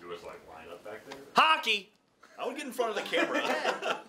You was like line up back there. Hockey. I would get in front of the camera.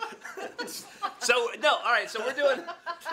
So no, all right. So we're doing.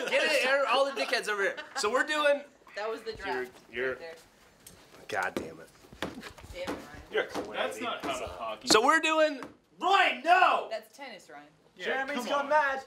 Get it, here, all the dickheads over here. So we're doing. That was the draft. You're. right. God damn it. Damn it, Ryan. You're a calamity. That's not how to hockey. So we're doing. Ryan, no! That's tennis, Ryan. Yeah, Jeremy's come gone mad.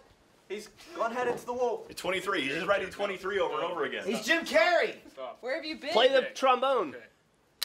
He's gone headed to the wall. You're 23. You're just writing 23 over and over again. He's Jim Carrey. Stop. Where have you been? Play the Okay. trombone. Okay.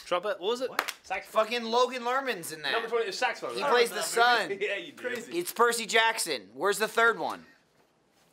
Trumpet. What was it? Saxophone. Fucking Logan Lerman's in there. Number twenty. It's saxophone. He right? plays the son. yeah, you do. It's Percy Jackson. Where's the third one?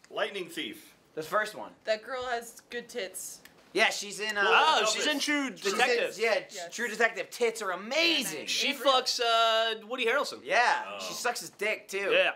Lightning Thief. The first one. That girl has good tits. Yeah, she's in. Uh, Oh, Elvis. she's in True she's in- Detective. yeah, Yes. True Detective. Tits are amazing. She fucks uh, Woody Harrelson. Yeah, Oh. she sucks his dick too. Yeah.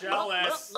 Jealous.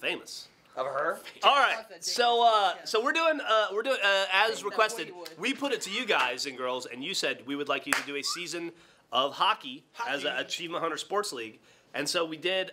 Famous. Of her. All right. Fuck that dick So uh, so we're doing uh, we're doing uh, as requested. We put it to you guys and girls, and you said we would like you to do a season of hockey, as an Achievement Hunter Sports League, and so we did.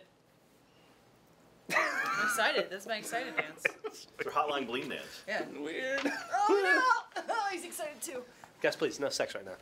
I'm excited. That's my excited dance. It's your Hotline Bling dance. Yeah. Weird. Oh no! Oh, he's excited too. Guys, please, no sex right now.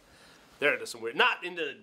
There it is. Some weird. Not into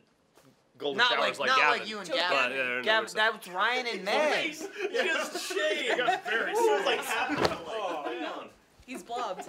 golden Not showers like, like, not Gavin. like you and But, Gavin. yeah, they're in the Gavin, worst that was Ryan and Meg. just shade. got very It was like happening. I'm oh, man. He's blobbed.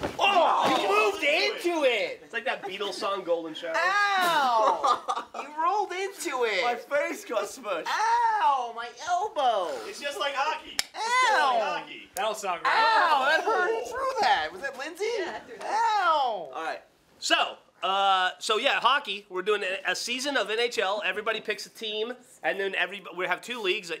Oh, you moved into it. It's like that Beatles song, Golden Shower. Ow! you rolled into it. face got smushed. Ow! My elbow. It's just like hockey. Ow! like hockey. That'll sound great. Ow! That hurt through that. Was that Lindsay? Yeah, that. Ow! All right. So, uh, so yeah, hockey. We're doing a, a season of NHL. Everybody picks a team, and then every we have two leagues. A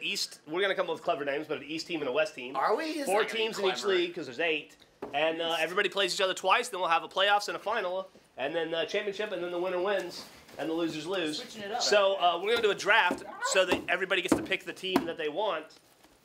East. We're gonna come up with clever names, but an East team and a West team. Are we? It's Four not gonna be teams in each league because there's eight, and uh, everybody plays each other twice. Then we'll have a playoffs and a final, and then the championship, and then the winner wins, and the losers lose. Switching it up. So uh, we're gonna do a draft so that everybody gets to pick the team that they want.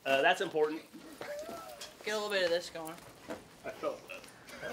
Uh, that's important. Get a little bit of this going. How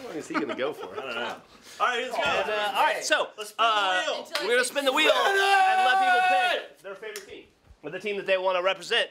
long is he gonna go for? I don't know. All right, let's go. And, uh, all right, so Let's spin the uh, wheel. Until I we're gonna spin the wheel and let people pick their favorite team, or the team that they want to represent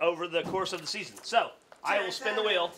over the course of the season. So I will spin the wheel.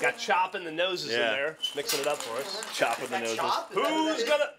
Got chopping the noses in there, mixing it up for us. Chopping the noses. Chop? Is that what Who's gonna?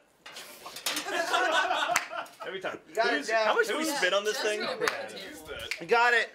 Every time. is? Got it Who's- how much do we Yeah, spin on this just thing? really break the table. You got it.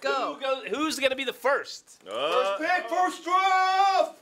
Go. Who goes, who's gonna be the first? Uh, Pick first draft.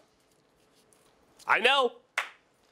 I know.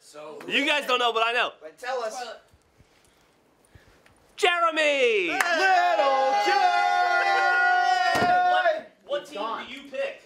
So You guys don't know, but I know. But tell us. Toilet. Jeremy. Little What, what team gone. do you pick?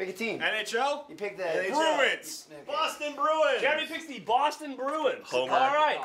No dick. Pick a team. NHL? You pick the NHL. Bruins. Okay. Boston Bruins. Jeremy picks the Boston Bruins. Homer. All right.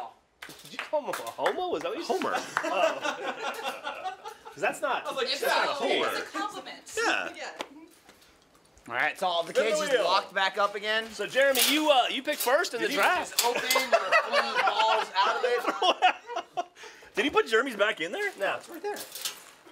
Did you call him a homo? Is that what you said? Homer. Because that's not. I was like, If Yeah, so, Homer. it's a compliment. Yeah. yeah. All right, so all the Spin the cages locked back up again. So Jeremy, you uh, you pick first in the Did you draft. just open the balls out of it? Did he put Jeremy's back in there? No, It's right there.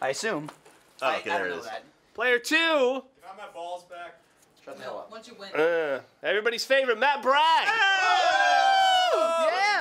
I assume. Oh, I, okay, I there don't it know is. that. player two. Can I have my balls back? Shut the hell up. once you win. Uh, everybody's favorite, Matt Bragg. Yeah.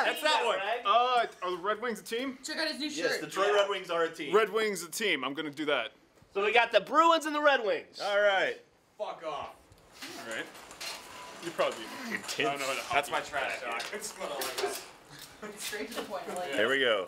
That's that one. Uh, are the Red Wings a team? Check out his new shirt. Yes, shirt. the Detroit Red Wings are a team. Red Wings a team. I'm gonna do that. So we got the Bruins and the Red Wings. All right. Fuck off. All right. You probably. I don't know how to That's my trash talk. here. It's not like this. Straight to the point. I like it. Here we go.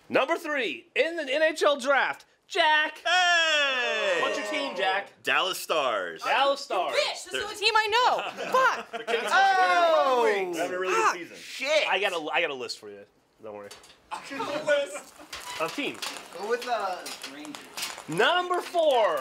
Number three in the NHL draft, Jack. Hey! What's your team, Jack? Dallas Stars. Dallas Stars. Bitch, that's the only team I know. Fuck. Oh! Having a really good season. Shit. I got a I got a list for you. Don't worry. I got a list of teams. Go with uh, Rangers. Number four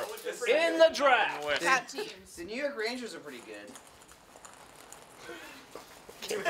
in the draft. Top teams. The New York Rangers are pretty good. Jesus.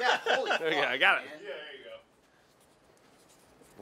Yeah, holy fuck. Okay, I got it. man. Yeah, there you go.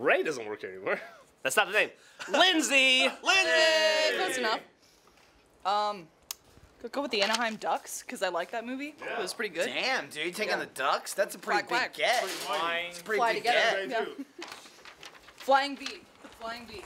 Ray doesn't work anymore. That's not the name. Lindsay. Eh, close enough. Um, go- go with the Anaheim Ducks because I like that movie. It was pretty good. Damn, dude, you taking Yeah. the Ducks? That's a pretty Quack, big quack. get. It's a pretty Fly big together. get. Yeah. Flying V. The Flying V.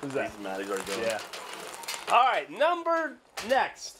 Who's that? Matt, he's already going. Yeah. All right, number next.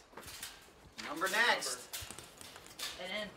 Number next. And then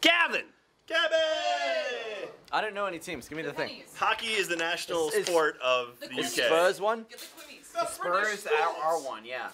Gavin. Gabby! I don't know any teams. Give me the thing. Hockey is the national Is- is- sport of the, The UK. Spurs one? Get the quimmies. The Spurs are, are one, yeah.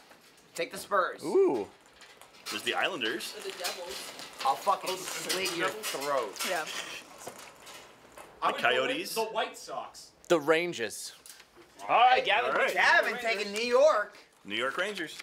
Take the Spurs. Ooh. There's the Islanders. Or the Devils. I'll fucking oh, slit your throat. Yeah. The would Coyotes? The White Sox. The Rangers. All right, Gavin. All right. Gavin taking New York. New York Rangers.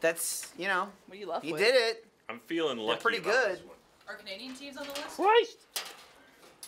That's, you know, What are you left he with? did it. I'm feeling lucky. pretty about good. This. Are Canadian teams on the list? Christ.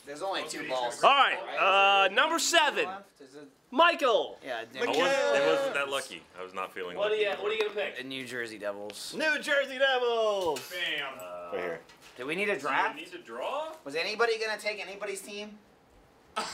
There's only two balls. All right, uh, number seven, Left, is it- Michael. Yeah, I wasn't, I wasn't that lucky. I was not feeling What are lucky. you? What are you gonna pick? the New Jersey Devils. New Jersey Devils. Bam. Right here. Do we need a Do draft? need to draw? Was anybody gonna take anybody's team? I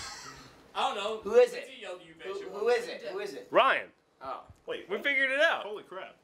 don't know. Who is it? It's a young you Who, who is it? Who is it? Ryan. Oh. Wait, We figured it out. holy crap.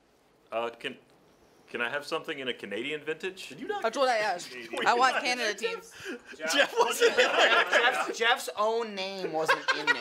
Uh, can can I have something in a Canadian vintage? Did you not? That's what I asked. I want Canada teams. Geoff wasn't in there. Geoff's, Geoff's own name wasn't in there.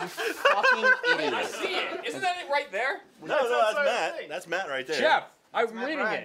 You fucking idiot. I see it. Isn't that it right there? No, no, that's Matt. That's Matt right there. Geoff, I'm Matt reading Ryan.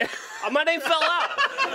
it. Uh, my name fell out.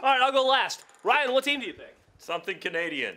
All right, I'll go last. Ryan, what team do you pick? Something Canadian.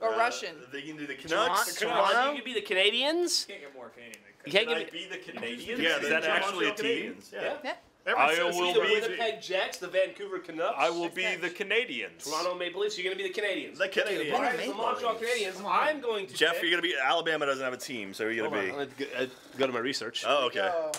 Or Uh, Russian. They can do the Toronto? Canucks. Toronto? You could be the Canadians. You Can't get more Canadian You can't Can give I be the Canadians? Yeah, is that Montreal actually a team? Canadians. Yeah. Yeah. Every I citizen will the be Winnipeg Jets, the Vancouver Canucks. I will be the Canadians. Toronto Maple Leafs. You're gonna be the Canadians. The Canadians. All right, the Montreal Canadians. I'm going to. Geoff, pick, you're gonna be. Alabama doesn't have a team, so you're Hold gonna be. I'm go, to my research. Oh, okay. Go.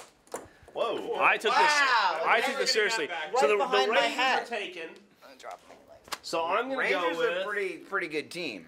Whoa. I took Wow, this. I took this seriously. that So the, Right the behind my Rangers hat. are taken. I'm dropping it, like- So I'm gonna Rangers go with. Rangers are pretty pretty good team.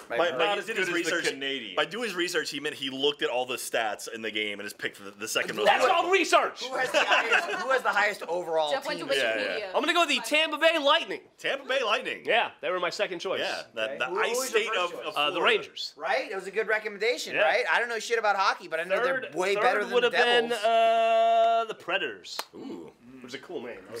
By, Right, by Not he as did good his as the research. Canadians. By doing his research, he meant he looked at all the stats in the game and just picked the, the second most. That's all research. Who has the highest, who has the highest overall Geoff went to team? Yeah, yeah. I'm gonna go with the Tampa Bay Lightning. Tampa Bay Lightning. Yeah, they were my second choice. Yeah, that, Okay. the ice who was your state of, of Uh, the Rangers. Right? It was a good recommendation, Yeah. right? I don't know shit about hockey, but I know Third, they're way third better than would the have been uh, the Predators. Ooh. Which is a cool name. was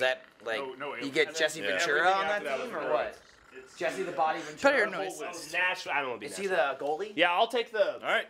that like No- no you get Jesse Ventura on that after team or what? Jesse the Body Ventura. Predator noise. Oh, Nashville. I don't want to be. Is he Nashville. the goalie? Yeah, I'll take the All right.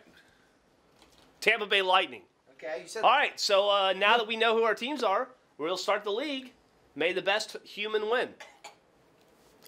Tampa Bay Lightning. Okay, you said. All right, so uh, now that we know who our teams are, we'll start the league. May the best human win.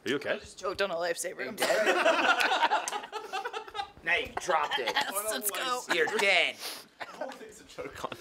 Are you okay? I Just choked on a lifesaver. I'm Dead? now you dropped it. Yes, let's go. You're dead. It's a joke on.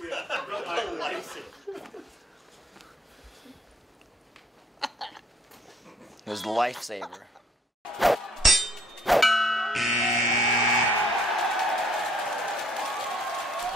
It was the lifesaver.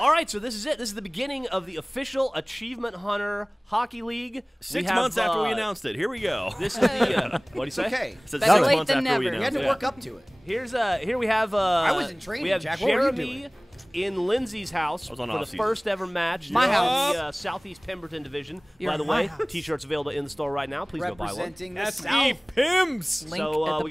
All right, so this is it. This is the beginning of the official Achievement Hunter Hockey League. Six have, months after we uh, announced it. Here we go. This is the. Uh, what do you say? Okay. Said Better six late months than after we never. You had to it. work up to it. Here's uh here we have uh I was in training, we have Jack. What were you Jeremy doing? In Lindsay's house was on for the off-season. first ever match My in house. the uh, Southeast Pimberton division. You're By the way, t-shirts available in the store right now. Please go buy one. Representing the South. Pims. Link So at uh, the we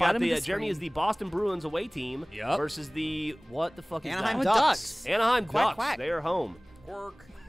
got the, of uh, the Jeremy is the Boston Bruins away team Yup. versus the what the fuck is Anaheim that? Ducks. Ducks. Anaheim Quack, Ducks. quack. They are home.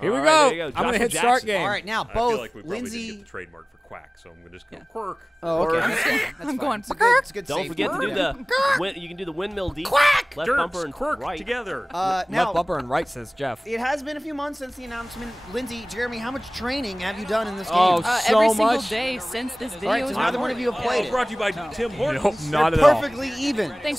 Here we All go. right, there you go. I'm gonna Joshua hit start game. All right, now I both feel like we Lindsay. didn't get the trademark for quack, so I'm gonna just go quirk. Oh, okay. Or- That's. That's I'm fine. going, It's a good, it's a good Don't safe forget to do the win, you can do the windmill deep. Quack! Left bumper and quirk right. together. Uh, now, Left bumper and right says Geoff. it has been a few months since the announcement. Lindsay, Jeremy, how much training have you done in this game? Oh, Uh, so every single day since this video All right, so was neither one of you have played it. brought to you by Tim Hortons. Nope, not at all. perfectly even. Thanks,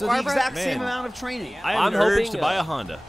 so the Barbara. exact same amount of training. I have I'm an urge hoping, to buy uh, a Honda.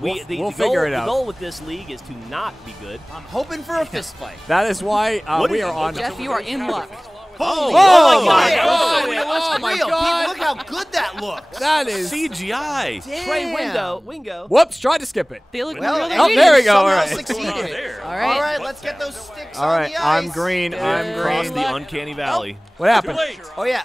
We, We'll- the, we'll the goal, it out. The goal with this league is to not be good. I'm hoping for a fist fight. That is why uh, we is are on. Geoff, you are in luck. Holy Oh, my my God! God. Real, Oh, my. God. People, look how good that looks. That is. CGI. Trey Damn. Wingo, Wingo. Whoops! Tried to skip it. They look Well, really Oh, there we go, somehow all right. succeeded. there. All All right. right, let's get those sticks All on the ice. I'm green. I'm Cross green. the uncanny valley. What happened? Oh yeah.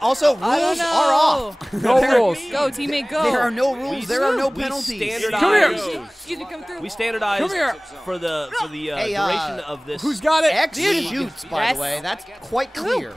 Also, rules I don't know. are off. No rules. Go, teammate, go. There are no rules. there are no penalties. Come here. Excuse me, come through. We standardized Come here. for the for the uh, Hey, uh, duration of this. Who's got it? X Dude. shoots, by the way. That's quite clear.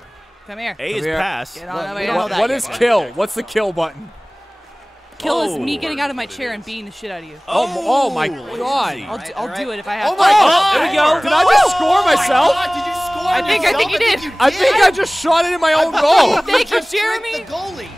Come here. A is here. pass. Get on Look, over here. don't What, what yet, is but- kill? What's the kill button? Kill is me Oh. getting out of my chair and beating the shit out of you. Oh, m- oh my Oh, god. I'll, Alright, do, I'll do it if I have Oh to. my God! there we go. Did I just score oh myself? God, did you score I on think- I think you did. you I think I just shot it in my own goal. Thank you, Jeremy.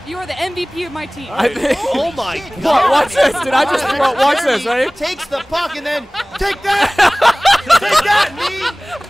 You are the MVP of my team. I think. oh my god. What? Watch this. Did I just? What, watch this. Jeremy Ready? Takes the puck and then take that. take that, me.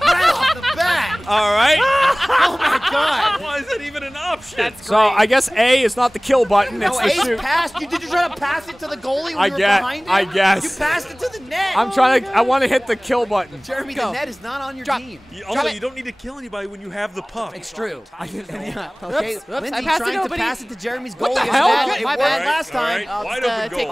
Right off the bat. All right. Oh my god. Why is that even an option? So I guess A is not the kill button. It's No, the Ace shoot. passed. You did you try to pass it to the goalie when I you were get- behind him? I guess. You passed it to the net. I'm trying to. Oh I want to hit the kill button. Jeremy, Go. the net is not on your Drop. team. You, Drop also, you don't need to kill anybody when you have the puck. It's true. I didn't. Yeah. Okay, Whoops, whoops, I Lindsay passed trying to nobody. pass it to Jeremy's goalie. What the hell? bad. Okay, It my worked bad. last time. right, I'll wide open take goal. All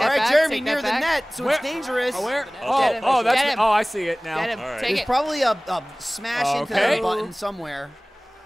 that right, Jeremy take near the back. net, so Where? it's dangerous. Oh, where? Oh, oh, that's. Get. Oh, I see it now. Get him. All right. Take There's probably a, a smash oh, into Okay. that button somewhere.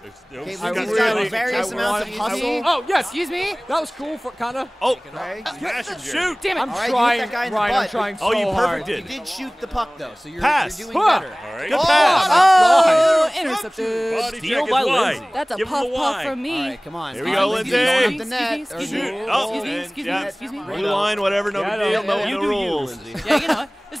There's- Okay, there's- I Lindsay's really- got various amounts of hustle. Oh, oh yes. Excuse me. That was cool for kind of. Oh, Okay. Smash him, shoot. Damn it. I'm All right, you hit trying, that guy in the Ryan. I'm trying so Oh, you hard. You did shoot the puck though, so you're, Pass. you're doing Huh. better. All right. Good Oh, pass. Oh, intercepted. Body Steal check by. Lindsay. That's a Give him puff the puff from me. right, come on. Here we go, Lindsay. excuse me, Excuse me, excuse me, Shoot. excuse Oh, me, excuse me, excuse me. Blue line, whatever, no big deal. No, yeah, no yeah. rules. Yeah, you know what? This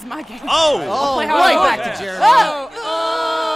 is my game. Oh. Oh, right back to Jeremy. Oh, oh, steal it.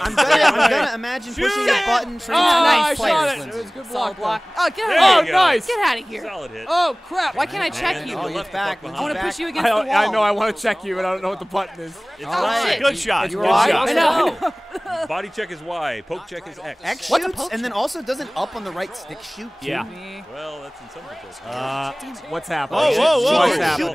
I'm gonna, I'm gonna imagine pushing the button Oh, transfers I players, shot it. Lindsay. It was a good block. block. Oh, get out Oh, of you here. go. nice. Get out of here. Solid hit. Oh crap! Why can't I check And you? Oh, you're back. I want to push you I, against the wall. I know I want to check you, but I don't know what the button is. It's All oh, right. Good shot. You Good shot. I know. Body check is Y. Poke check is X. X What's a shoots, poke and then also doesn't up on the right stick shoot. too? Yeah. Well, that's in some cases. Uh, what's happening? Whoa, whoa, whoa. Shoot happening?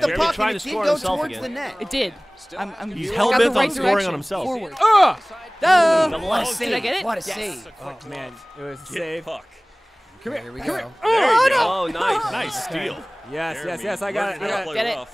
the puck, and it did score go towards again. the net. It did. I'm, I'm He's hell bent right on scoring on direction. himself. Forward. Ugh! Duh. What a Did save! I get it? What a Yes. save! Oh man, it was a Get save. puck. Come here. Here we Come go. here. There you go. Oh, nice. Nice steal. Yes, yes, yes. I got it. I got it. Get it.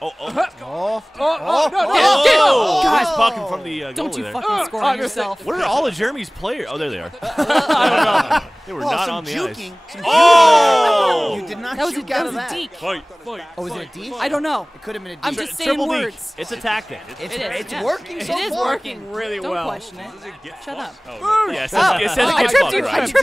Rough. Oh, oh. Oh, Oh, oh, no, no, Get it, get it. Oh, God. nice bucking from the uh, Don't you there. fucking Uh, score on yourself. Where are all of Jeremy's players? Oh, there they are. They were oh, not on the juking. ice. Some Oh! You did not That was a, juke that out was of a that. deke. Fight, fight. Oh, was it a deke? fight. I don't know. It could have been a I'm deke. just saying Triple deke. It's a tactic. It's, It is, it's yeah. working so is far. working. really Don't well. question it. Does it Shut up. Oh. Yeah, it says, it says Oh, it I tripped fucked you. right. I You you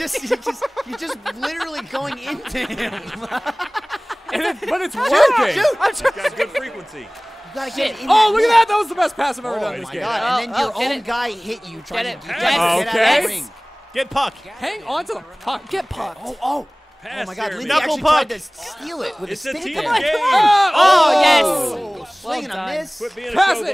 just, you're just literally going into him. you And it, but it's working. shoot. It's got good frequency. gotta Shit. get in Oh, look at that. That was the best pass I've ever Oh done this game. god! Oh, and then your oh, get own it. guy hit you trying Get to it. get, Yes. get out of Okay. the ring. Get puck. Hang on to the puck. Get puck. Oh, oh. Pass, Oh my god, Jeremy. Lindsay actually puck. tried to steal it with It's a a stick team there. game. Oh, Oh, Oh, yes. swing and a miss. Quit being a Pass it.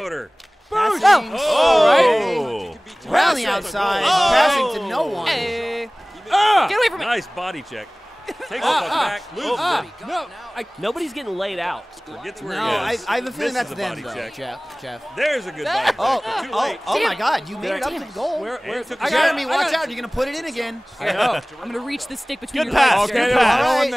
showboater. Passing. Oh, Oh. Around the outside, Oh. passing to no one. Hey. Ah! Get away from me. Nice body check. Takes the puck ah, back, loses Ah, it, no. I, Nobody's getting laid out. forgets where No, he I, is. I have a feeling that's a them though, check. Geoff. Geoff. There's a good body check, Oh, too oh, late. oh Damn my. God! You made it up to the goal. where, where, took I a got it, Jeremy, I watch got out! You're gonna put it in again. I know. I'm gonna reach the stick between Good your pass. legs. Okay, Good pass. was no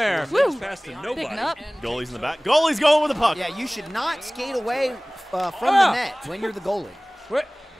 there. Woo. Pass to nobody. Picking up. Goalie's in the back. Goalie's going with the puck. Yeah, you should not skate away uh, from the net when you're the goalie.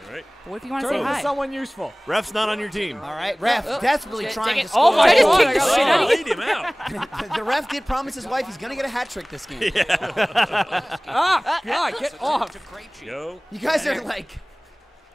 Wait, All right. What if you want to turn say hi? someone useful. Ref's not on your team. All right, ref Oh, oh. desperately trying to score. Oh my I just God, kicked I the got shit it. out of him out. the ref did promise his wife he's gonna get a hat trick this game. Yeah. Ah, God, get off. Go. You guys are like,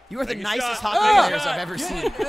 you are the Take nicest shot. hockey players I've ever seen.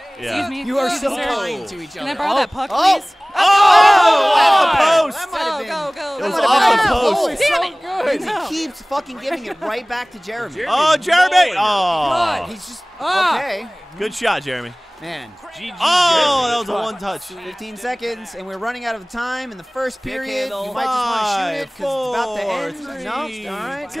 Yeah. Excuse me. You are so Sir. kind to each other. Can I borrow that puck, oh. please? Oh! Off the That might have been. go, go. It was might off have the been a post. goal. Damn Damn it. it. Good. He keeps fucking giving it right back to Jeremy. Jeremy's Oh, Jeremy! mauling Oh. He's just Ah. okay, Good shot, Jeremy. Man. Oh, that was a one touch. 15 seconds, and we're running out of time in the first period. You might just want to shoot it because it's about to four, end. no, three, all right. two.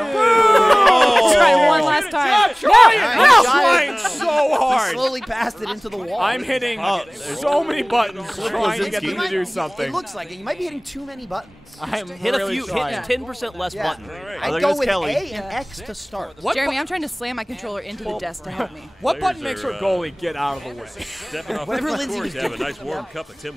Oh. Try one last time. Try it. All right, I'm trying so hard. slowly passed it into the wall. I'm hitting Oh, so many buttons trying to get them to do something. It looks like it. You might be hitting too many buttons. I'm Hit a few. trying. Hit ten percent less Yeah. button. All right. I'd go with Kelly. A and X to start. What, Jeremy, I'm trying to slam my controller into the desk to help me. what button makes are, your uh, get out of the way? Stepping off Whatever the Lindsay court was to have a nice warm cup of Tim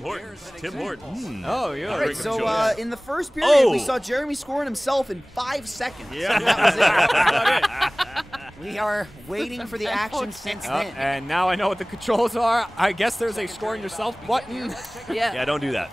Hortons. Tim Hortons. Oh, yeah. All right, so uh, in the first period, we Oh. saw Jeremy scoring himself in five seconds. Yeah. That was it. we are waiting for the action since Uh, then. and now I know what the controls are. I guess there's a scoring yourself button. Yeah. Yeah, don't do that.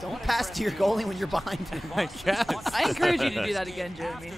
Don't pass to your goalie when you're behind him. I guess. I encourage you to do that again, Jeremy.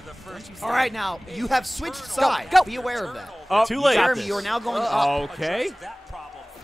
All right, now you have switched sides. go. Be aware of that. Oh, Too late. Jeremy, you are now going up. Okay.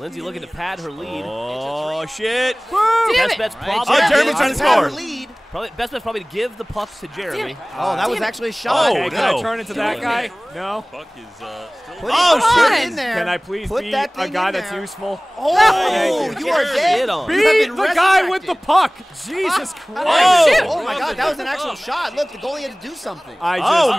Lindsay looking to pad her lead. Oh, shit. Damn Best it. bet's All right, probably. Oh, Jeremy's trying to score. her lead. Probably best bet's probably to give the puck to Jeremy. Oh, that was actually a shot. Oh, Okay, can I turn into that guy? No. Puck is uh, still. Put Oh, it, put shit. in there. Can I please Put be that a guy that's there. useful? Oh, Thank you you. are dead. Hit on. Be You have the guy with the puck. Jesus Christ. Oh. Oh my God, that was an actual shot. Look, the goalie had to do something. I just. Oh, we're,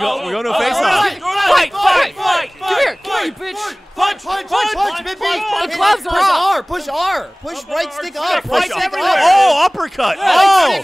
go, we're going to a face off. Fight, fight, fight, Come here, come here, you bitch. Punch, punch, punch, punch, Big B. The gloves push are off. R, push R, push right stick up, Push push up. everywhere. Oh, uppercut. Oh.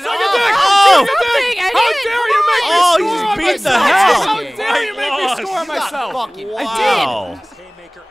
Oh, something. I How hit. dare you make me Oh, score you just on beat the myself? hell. How dare you make me score on You got myself? fucking- Wow.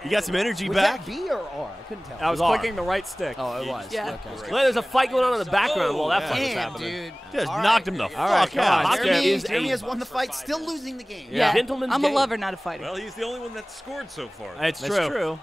You got some energy Was back? that B or R? I couldn't tell. I was Bizarre. clicking the right stick. Oh, it was. Yeah. Okay. Well, there's a fight going on in the background while that fight was Damn, happening. dude. Just All knocked right. him the All right, fuck come out. on. Jeremy, is Jeremy has won the fight, still losing the game. Yeah. Gentleman's I'm a lover, not a fighter. Well, he's the only one that scored so far. It's That's true. true.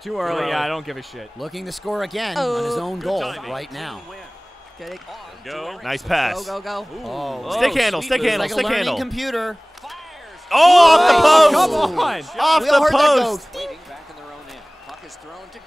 Too early. Yeah, I don't give a shit. Looking to score again Oh. on his oh. own goal timing. right now. Get it. Go. Nice pass. Go, go, go. Oh, Stick Oh, handle, sweet stick move. handle, like a stick learning handle. computer. Oh, off the Oh, post. Come on. Off we all the heard that go. post.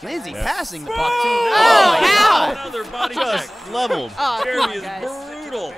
Lindsay passing the puck too. Oh, my ow. God. Another body check. Just leveled. Oh, come Jeremy on, is guys. brutal.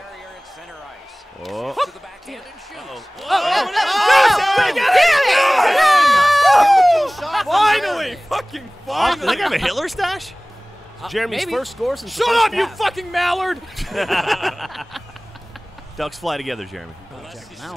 Oh. Finally, fucking Oh, finally. do they have a Hitler stash? Uh, Jeremy's Maybe. first score since the Shut first up, you fucking mallard! Ducks fly together, Jeremy.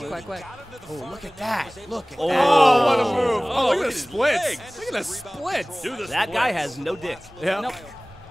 Quick, quick. Oh, look at that. Look at Oh, Oh, what a move! Oh, Oh, look look at at the his splits! Look at the splits! Do this. That guy has no dick. Yeah. Nope.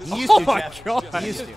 He used Oh to, my Geoff. god! He used to.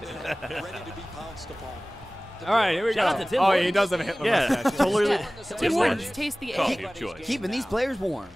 Oh All right, here we Shout go. out to Tim oh, Hortons. he does have a Hitler Yeah, mustache. totally. Tim Tim Hortons, Hortons. taste the Coffee egg. of choice. Keeping these players warm.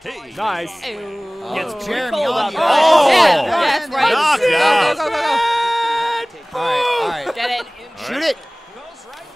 Hey. Nice. Ew. Gets Oh, Jeremy on out the. Oh! Yeah, yeah, that's right. Knocked Go, out. go, go, go, go. All right, all right. Get it. Shoot it.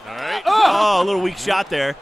All right. Oh, a little weak shot there.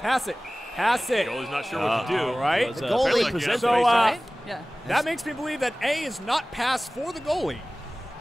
Pass it. Pass it. Goalie's not sure what to do. All right. Was, The uh, goalie- apparently So face uh, off. Yeah. that makes me believe that A is not passed for the goalie.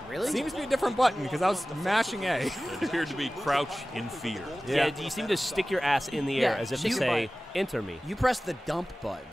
Really? Seems to be a different button because I was mashing A. It appeared to be crouch in fear. yeah. you seem to stick your ass in the air Yeah, as if to say, "Enter me." You press the dump button.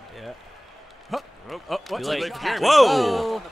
Yeah. Huh. Oh, what's Too it? late. Whoa. Oh,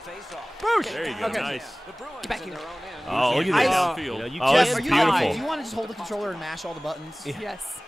Boosh. There you go. Okay. Nice. get back here. Oh, look at this. Downfield. You know, you Oh, can't this is Are you, beautiful. do you want to just hold the controller and mash all the buttons? Yes.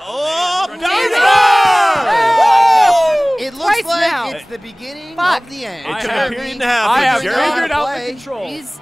Oh, Damn It looks Twice like now. it's the beginning Fuck. of the end. It I took have- a period and a half. I have figured out the control. He's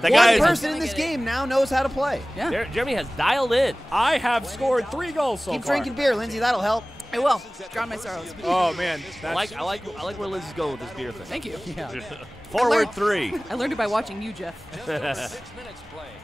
That One guy is. person in this game now knows how to play. yeah. Jeremy has dialed in. I have scored three goals so Keep far. drinking beer, Lindsay. That'll help. I will. Drown my sorrows. Oh man, I like, I like, I like where Liz is going with this beer thing. Thank you. Forward three. I learned it by watching you, Geoff.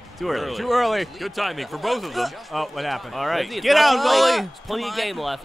Too early. too early. Good timing for both of them. Oh, what happened? All right. Lindsay, Get out, too goalie. There's plenty of game left.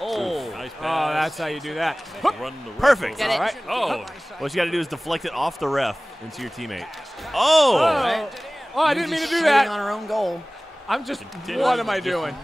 Oh, Nice Oh, that's how you do that. Run the Perfect. Get it. All right. Oh, What you got to do is deflect it off the ref into your teammate. Oh. Oh, oh I didn't mean to do that. on her own goal. I'm just. Continue. What am I doing?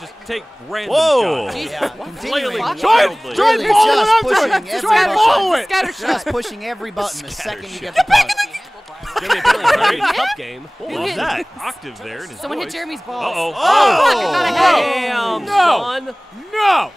just take random Whoa. shots. Jesus. Yeah, Flailing. Try it. wildly. Try Really and follow just what I'm doing. Try and follow it. Scatter Just shot. pushing every button the Scatter second you shot. get the puck. Jeremy apparently played a cup game. Who What's hit- that? Octave there in his Someone hit voice. Jeremy's balls. Uh-oh. Oh! Fuck, I got a head. Damn, No. son. No.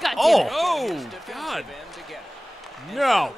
God oh. damn Oh. it. Oh, God. No.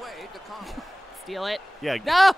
Steal it. Yeah. No.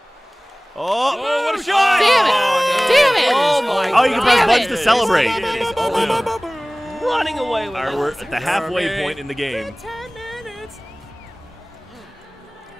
Oh. Oh, what a shot. Damn it. Damn it. Oh my Oh, you can press Damn buttons to celebrate. It is running away with All right, we're at the halfway Jeremy. point in the game.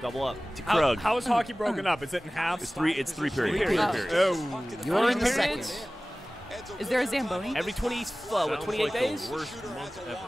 Double up. To How, Krug. how is hockey broken up? Is it in halves? It's three. It's three periods. Three Oh. periods. Oh. You are in the Periods? second. Is there a Zamboni? Every 20, uh, what, 28 like days? the worst month ever.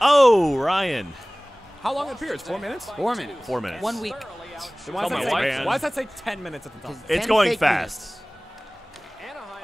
Oh, Ryan. How long are the periods? Four minutes? Four minutes. Four minutes. One week. Then why, does Come that say, why does that say 10 minutes at the top? It's going fast.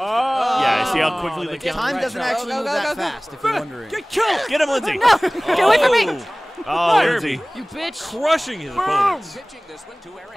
Oh. Yeah, I see how quickly the they count. Time Right. doesn't actually Go, move go, that go, go. fast, if you're wondering. Get killed. Get him, Lindsay. No. Get away from me. Oh, Lindsay. You bitch. Crushing his opponents.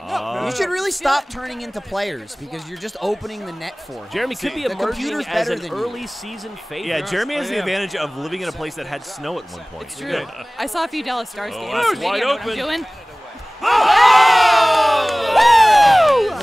Uh, You should really stop turning into players because you're just opening the net for him. Jeremy could be the emerging computer's as better an than you. early season favorite. yeah, Jeremy has the advantage of living in a place that had snow at one point. It's true. I saw a few Dallas Stars Oh, games. that's Maybe wide I know what I'm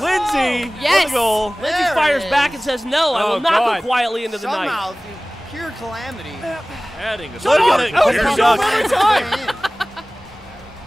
Lindsay Yes. for the goal. Lindsay fires back and says, "No, I Oh, will not God. go quietly into the night." Somehow, through pure calamity. Adding a Look star at to it. the Here's pair. Doug. Every time.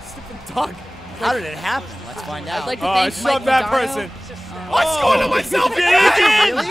Stupid dog. How did it happen? Let's find I'd out. like to Oh, I thank shoved Mike that Madaro. person. Uh, I scored it myself really?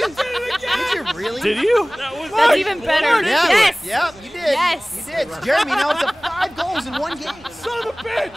Did you really? Did you? That was That's even better. Yeah. Yes. Yep, you did. Yes. You did. Jeremy now it's up five goals in one game. Son of a bitch.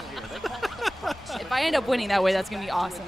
If I end up winning that way, that's gonna be awesome.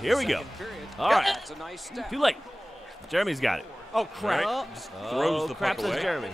Here we go. All right. Too late. Jeremy's got it. Oh crap. Oh, Throws Oh, the crap puck away. Jeremy.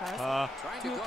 There we Oh,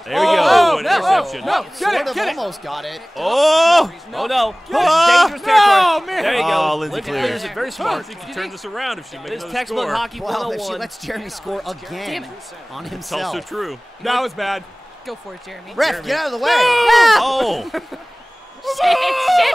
go. an no, interception. No, Sort get it, of get it. almost got it. Oh! Oh no. Ah, Dangerous territory. No, man. There you go. Oh, Lindsay Lindsay clears. clears it very smart. She can turn this around if she makes This another textbook score. hockey Wow, if she lets Jeremy score Damn again it. on It's himself. also true. That was bad. Go for it, Jeremy. Ref, get out of the way. Oh! Shit,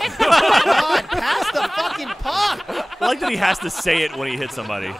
shit. God, pass the fucking puck. I like that he has to say it when he hits somebody.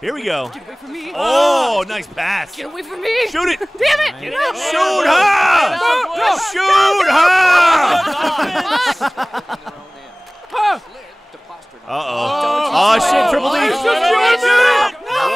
Here we go. Get away from me. Oh, oh. nice pass. Get away from me. Shoot it. Damn it. Get No. Shoot her! No. Shoot her! Uh-oh. Oh, shit, oh. triple D. Oh,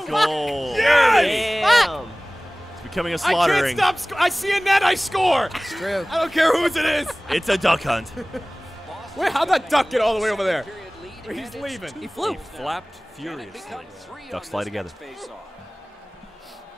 oh goal. Damn. It's becoming a I can't stop. Sc- I see a net. I score. It's true. I don't care whose it is. It's a duck hunt. Wait, how'd that duck get all the way over there? He's leaving. He flew. Flapped furiously. Ducks fly together.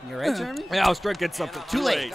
You right, hmm. Jeremy? Yeah, I was trying to get something. Too late.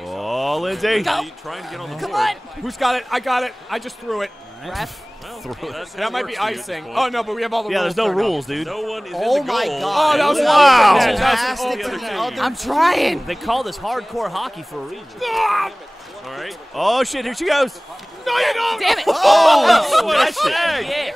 Oh, Lindsay. Trying to get on the Come board. on. Who's got it? I got it. I just threw it. Ref. Well, Throw it. That might be works for you at this icing. Oh no, but we have all the Yeah, rules. there's no turned on. rules, dude. No one is Oh in the my goal. God. Oh, that was Wow. Yeah, that's Fantastic all the other the team. other I'm trying. They call this hardcore hockey for a reason. All right. Oh, shit, here she goes. No, you don't. Damn it. Oh, oh What a it.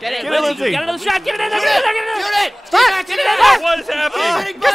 Get it. Get it, Lindsay. Get another shot. Get it in there. Get it in there. Get it in there. Fuck, Get it in there. What is happening? Go,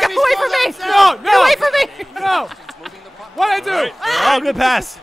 get away from me. No, no. Get away from me. no. What'd I do? Oh, good pass.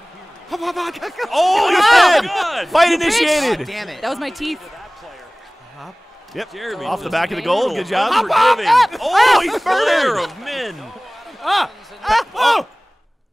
Oh, he's Oh, dead. God. Fight initiated. Ah, damn it. That was my teeth. Uh-huh. Yep. Jeremy Off the back of the goal. Good job. unforgiving. Oh, ah, he's Flare murdered. of men. Ah, oh,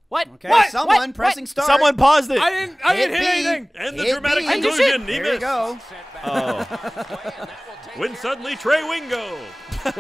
What? Okay, What? someone What? pressing start. Someone paused it. I didn't. I didn't hit B. anything. And the Hit dramatic B. conclusion. He Here we missed. go. Oh. When suddenly Trey Wingo. Hey,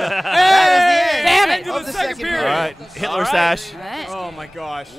Damn it. Into the the second second period. All right. Hitler All right. stash. All right. Oh my gosh.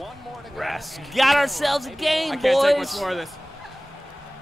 Rask. Got ourselves a game, I can't take much boys. more of this.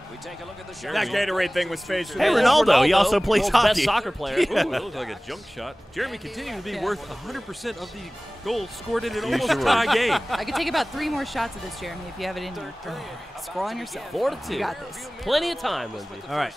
We take a look at the That Gatorade thing was phased. Hey, through. Ronaldo. He also plays world's hockey. Best soccer player. Ooh, that looks like a junk shot. Jeremy continuing to be worth 100% of the goals scored in an almost sure tie game. I could take about three more shots of this, Jeremy, if you have it in you. Score on yourself. Four to two. You got this. Plenty of time, Lindsay. All right.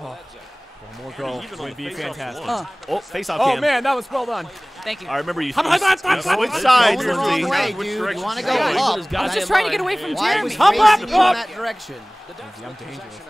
Oh. One more goal would be fantastic. one. Oh, face off Oh cam. man, that was well done. Thank you. I remember you. How about that? you switch Going sides, the wrong Lindsay. way, Which dude. You want to go going? up. His I was just trying to get away from Why Jeremy. was Up, up, facing in that direction? I'm dangerous.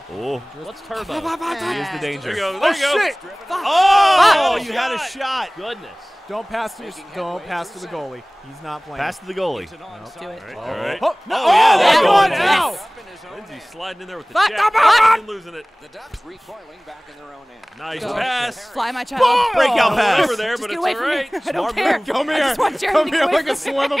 Oh, What's turbo? he is the There you go. There Oh you go. shit! Oh, you had a shot. Goodness. Don't pass to your, don't pass to the goalie. He's not playing. Pass to the goalie. Do it. All right. Oh, no. Oh, yeah, there oh, you go. one Yes. now. Sliding in there with the Fuck, check. fuck, fuck. and losing it. The Ducks recoiling back in their own end. Nice Go. pass. Fly my child. Breakout pass. Over there, Just but get it's away all from right. me. I don't Smart care. move. Come I here. just want Jeremy Come here like a from swarm of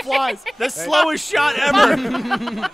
flies. The slowest shot ever.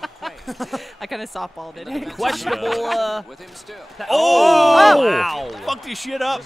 I kind of softballed it. Questionable. Uh, With him still. Oh, wow. Fucked his shit up.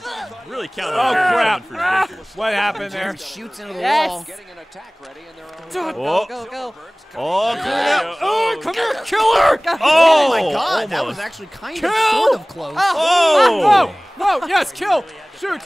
Really counted Oh crap! coming for your pictures. What happened there? Shoots into the Yes. wall. Getting an attack ready in their own. Oh, Go, go. oh, clear it. Oh, oh, come here, killer! go. Oh, my oh, God, that was actually kind Kill! of sort of close. Oh. oh. No, no, yes, kill, shoot,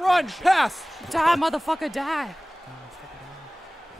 run, pass. Die, motherfucker, die.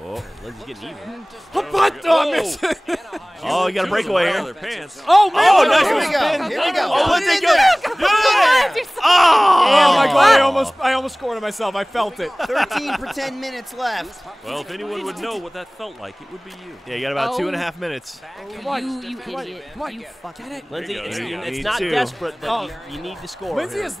Oh, Lindsay's getting even. But oh, I oh, you got a breakaway here. pants. Oh man! Oh, nice Here we go. Here we go. Oh, Put let's it go. there. Oh my Oh, god! I almost, I almost scored it myself. I felt it. 13 for 10 minutes left. Well, if anyone would know what that felt like, it would be you. Yeah, you got about two and a Oh. half minutes. Come on, You, you come on, idiot. come on. You fucking it. Lindsay, it's, go, there you go. it's not desperate, but Oh. you, you need to score. Lindsay has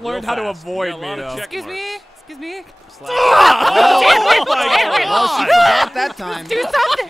learned how to avoid me though. Excuse me. Excuse me. Oh, my Well, she God. forgot that time. Do something.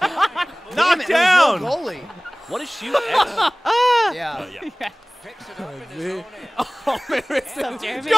Damn Knocked it, down. there's no goalie. What is shoot X? Uh, yeah. Oh, Picks it up in his oh, own end. Oh man, it's What's up, Jeremy?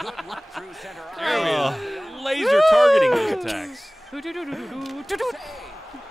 Good work through center. Jeremy laser targeting those attacks.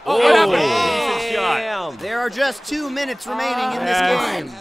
Oh, what happened? Decent shot. Damn. There are just two minutes remaining in this Yes. game.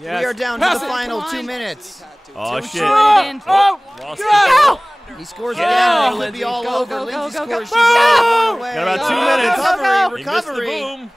Yes. We are down Pass to the it. final two minutes. Oh, shit. Oh, Oh, Lost yes. He scores Yeah, again. It could Lindsay. be all Go, over. go, go, Lindsay go, go. scores. She's only one. Got about two Oh, minutes. Recovery, He missed the recovery. boom.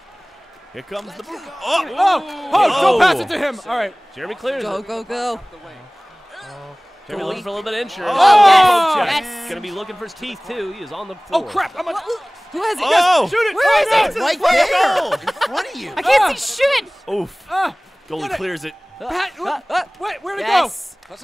Here comes the boom. Oh, oh, don't pass it to him. All right. Jeremy clears Go, it. go, go. Jeremy looking for a little bit of insurance. Oh! Poke check. Yes. Gonna be looking for his teeth too. He is on the floor. Oh, crap. I'm a, Who has it? Oh! shoot it. Where is it? Right there, in front of you. I can't see shit. Oof. Ah, Goalie Get it. clears it. Pat, Uh, uh, wait, where'd it go?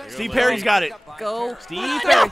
Steve Perry's got it. Go. Steve Perry.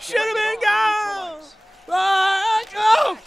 Should have been goal. go? Ah, go.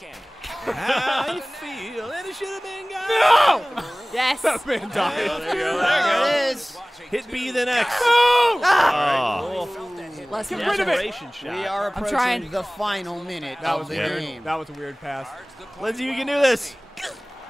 How you feel? And it should have been goal. No. Yes. That man died. There it is. Hit B the next. No. Oh. Less Get rid of it. Shot. We are approaching the final minute That of was the weird. game. That was a weird pass. Lindsay, you can do this.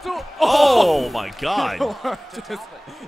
Oh, Oh my God. Just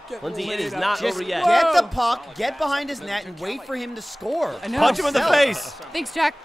get Lindsay, it laid is not Just over yet. get the puck, get behind his net, and wait for him to score. I know. Punch him in the face. Thanks, Jack.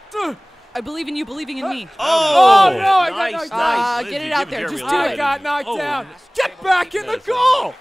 I believe in you, believing in me. Oh, Oh. no, I got knocked nice. down. Uh, get it out there. Just do little I it. got knocked Oh, down. Get back in the Yes. goal.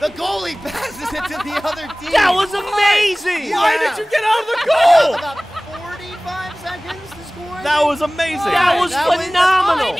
The goalie passes it to the other team. That was amazing. Yeah. Why did you get out of the goal? That was amazing. That was That was- phenomenal.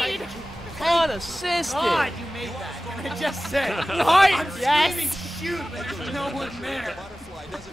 Unassisted. God, you made that. I just said. Right? Yes. Shoot, but there's no one there.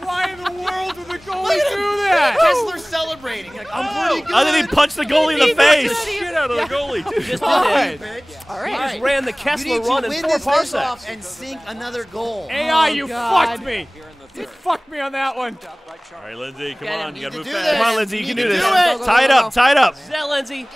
Why in the world would the goalie do that? Kesler celebrating. Like, I'm oh. pretty good. I think he punched the goalie in the the face. shit out of the goalie. too. Just Right. did it. bitch. He just ran the You Kesler need to run in four this off parsecs. and sink another goal. AI, Oh, you God. fucked me. You fucked me on that one. All right, Lindsay, come Get on. You got to move fast. Come on, Lindsay, you You can can do this. do. Tie it up, tie it up. Is that Lindsay?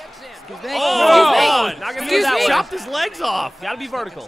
Oh, Not gonna Excuse that me. chopped his legs off. Gotta be vertical.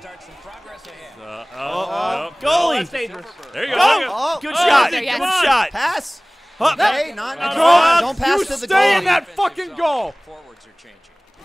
Uh, oh, no. Oh, that's Goalie. dangerous. There you go. Go. there you go. Oh, Good oh, shot. there, Good yes. shot. Pass. Up. Okay, not No, no, don't, don't pass you to the stay goal. in that fucking goal. Forwards are changing.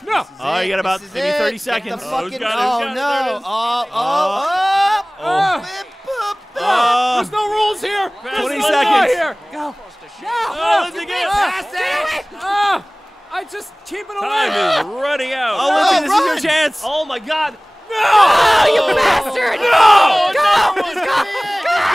No. Oh, you got about This maybe it. 30 Get seconds. The Oh, fucking, oh, got it? no. There. Oh, oh, oh. Oh. Whip, boop, boop. Uh, There's no rules here. There's 20 no seconds. here. Go. Oh, Lindsay, get Pass it. Ah, I just keep it away. Time is running out. oh, Lindsay, this is your chance. Oh my God. Oh, you bastard! No! Go!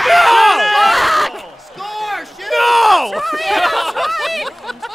No! Score, shoot. No!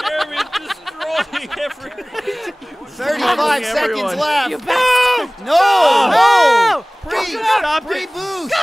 Jeremy is destroying everything. 35 seconds everyone. left. You bastard! No, no. Pre, Stop pre it. boost.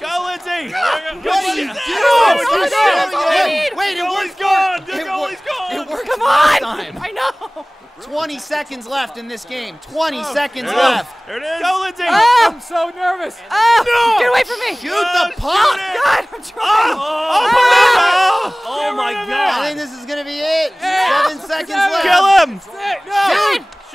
Go, Lindsay. What are you doing? No, You're it's showing not. it. Wait, it Goalie's worked. gone. The It goalie's worked. gone. It worked Come on! time. I know. 20 seconds left in this game. 20 seconds There it is. left. There it is. Go, Lindsay. I'm so nervous. Oh, get away from me! Shoot the puck. God, I'm trying. Oh, oh, Oh my God. I think this is going to be it. Seven seconds left. Kill him. No. Shoot.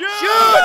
Shoot. Shoot.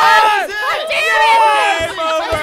That is it. Game over.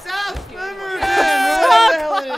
South Riverton. Whatever the hell it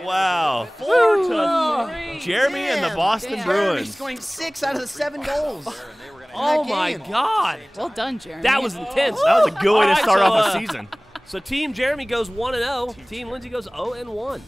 is. Wow. Four to three. Jeremy and the Boston Damn. Jeremy's Bruins. scoring six out of the seven goals. Oh my. God. Well done, Jeremy. That was intense. That was a good way to All right, start so, off uh, a season. So Team Jeremy goes 1 and 0. Team Lindsay goes 0 and 1.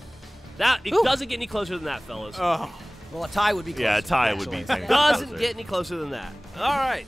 That it doesn't get any closer than that, fellas. Oh. Well, a tie would be close. Yeah, a tie would be. doesn't get any closer than that. All right.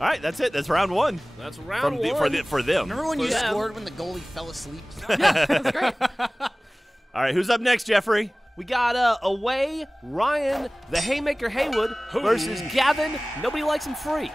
All right, that's it. That's round one That's round from one. the, for the, for them. Remember when you them. scored when the goalie fell asleep? yeah, That's great. All right, who's up next, Geoffrey? We got uh, away Ryan, the Haymaker Haywood versus Gavin. Nobody likes him free.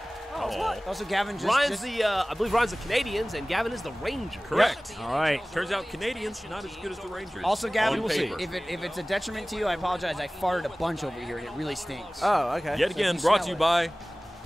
Also, Gavin just. Ryan's just the, uh, I believe Ryan's the Canadians, and Gavin is the Rangers. Correct. All right. Turns out Canadians not as good as the Rangers. also, Gavin, On paper. if, it, if it's a detriment to you, I apologize. I farted a bunch over here, and it really stinks. Oh, okay. Yet again, brought to you it. by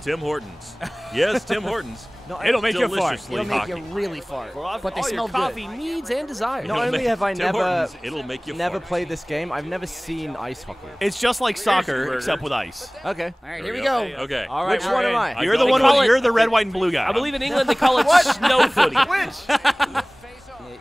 Tim Hortons. Yes, Tim Hortons. No, it'll make you fart. It'll make hockey. you really fart. But they all smell coffee good. needs and desires. Not only have I Tim never- Hortons, it'll make you Never fart. played this game. I've never seen ice hockey. It's just like soccer except with ice. Okay. All right, here we go. Okay. All right. Which one am I? I You're the one. With, you're the red, white, and blue guy. I believe in England they call it snow footy.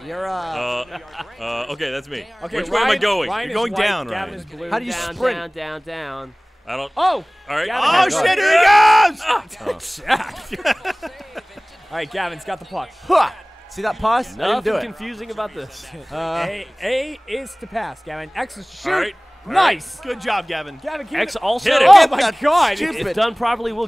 You're uh, Uh, uh, okay, that's me. Okay, Which way am I going? Ryan You're going white, down, Gavin Ryan. How do you down, sprint? down, down, down. I don't. Oh! All right. Gavin Oh shit! Here he goes! Jack. All right, Gavin's got the puck. Huh. See that pass? I didn't do Nothing it. confusing about this. Uh, A, A is to pass, Gavin. X is to shoot. All right. All Nice. Good job, Gavin. Gavin, keep X it. also, Hit it. Oh my That's God! stupid. if done properly, we'll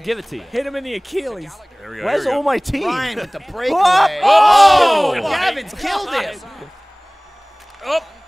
give it to you. Hit him in the Achilles. There we go. Where's here we all go. my team? Ryan with the breakaway. Oh! Gavin's killed it.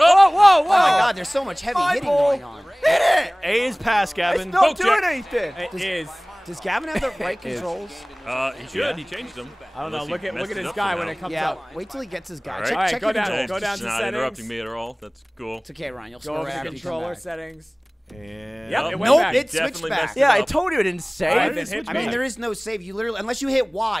Up. Whoa, whoa, whoa! Oh my God, there's so much heavy My hitting ball. going on. Hit it. A is pass, Gavin. It's not Poke doing check. anything. It is. Does Gavin have the right controls? Uh, he should. He changed them. I don't know. Look at look at his guy when it comes Yeah, out. wait till he gets his guy. All Check. All right, check go your down, go down just to not interrupting me at all. That's cool. It's okay, Ryan. You'll Go score over right to after you controller settings. And Yep, it went Nope, back. it switched Definitely back. it Yeah, I told you it didn't save. Alright, then hit I mean, back. there is no save. You literally, unless you hit Y,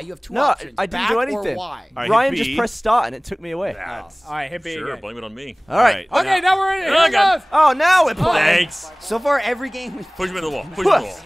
you have two No, options. I didn't back do Or anything. y. Ryan just pressed start and it took me away. All right, hit B Sure, again. blame it on me. All right. Okay, now we're in it. Here Oh, it God. Oh, now we're playing. Thanks. So far, every game we. Push him in the wall. Push him in the wall.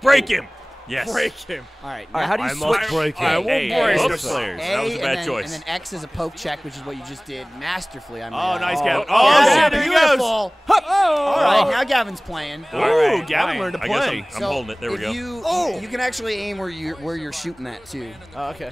Break him. Yes. Break him. All right. All right, how do you I switch? must break I won't break hey, players. A, That was a and bad then, choice. And then X is a poke check, which is what you just did masterfully. I mean, Oh, nice, Oh, Gavin. oh, Oh, yeah, yeah, beautiful. there he goes. Oh, All right, oh. now Gavin's playing. Ooh, right, oh, Gavin fine. learned to I guess play. I'm, I'm So holding it. There we go. You, Oh. you can actually aim where you where you're shooting at too. Oh, okay.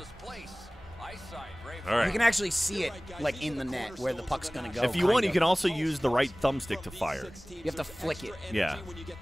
All right. You can actually see it like in the net where the puck's gonna go. If you kind want, you can also use the right thumbstick to fire. You have to flick it. Yeah.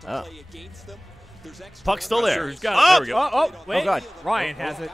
Oh. Puck's still Sure, there. who's got it? Oh! There we go. Oh, oh, oh wait. God. Ryan has it.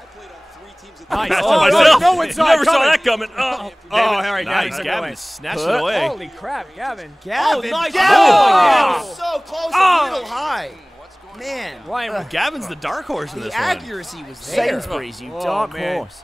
Nice. Passed it Oh, myself. no, no one saw it Never saw coming. that coming. Oh, Oh, damn oh, all it. right, Nice. Gavin. Gavin Gavin. snatched it away. Holy crap, Gavin. Gavin, oh, nice. Gavin, Oh. was so close, Oh. a little high. Man, Ryan. Gavin's the dark horse in the this one. accuracy was there. Sainsbury's, you Oh, dark man. horse.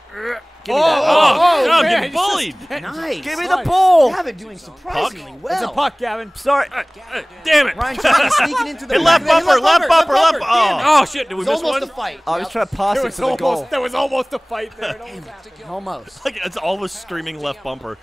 Oh, Oh, oh, no, I'm man, getting he's just- bullied. Nice. Give me the ball. Gavin doing surprisingly well. It's a puck, Gavin. Sorry. Uh, uh, damn it. Ryan trying to sneak it into the Hey, left back. bumper, left bumper, left. Damn it. Oh, Oh, shit. Did we It was miss almost one? a fight. I was trying to pass There it was to the almost goal. there was almost a fight there. It almost happened. Almost. like it's almost screaming left bumper.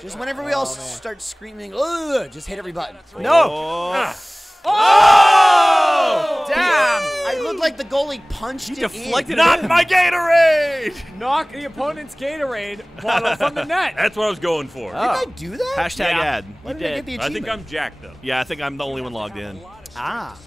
Just whenever we all start screaming, Ugh, just hit every button. No. Oh! Damn! I looked like the goalie punched You it deflected in. Not my Gatorade. Knock the opponent's Gatorade bottle from the net. That's what I was going for. Did I do that? Hashtag Yeah. ad. Why did I get the I think? I'm jacked, though. Yeah, I think I'm the only one logged in. Ah,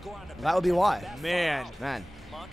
that would be why. Man. Man.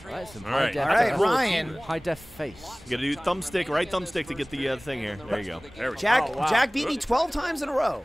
That's some All high right. def. All right, Ryan. High def face. You gotta do thumbstick, right thumbstick to get the uh, thing here. There you go. There we go. Jack, Oh, wow. Jack beat me 12 times in a row.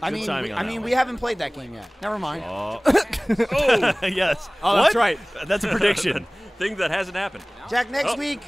I mean, we, I mean, one. we haven't played that game yet. Never mind. Oh. yes. Oh, that's right. That's a prediction. Thing that hasn't happened. Jack, next Oh. week,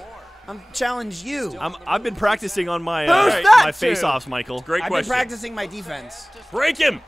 I'm challenge you. I'm, I've been practicing on my uh, that my face-offs, Michael. Great question. I've been practicing my defense. Break him.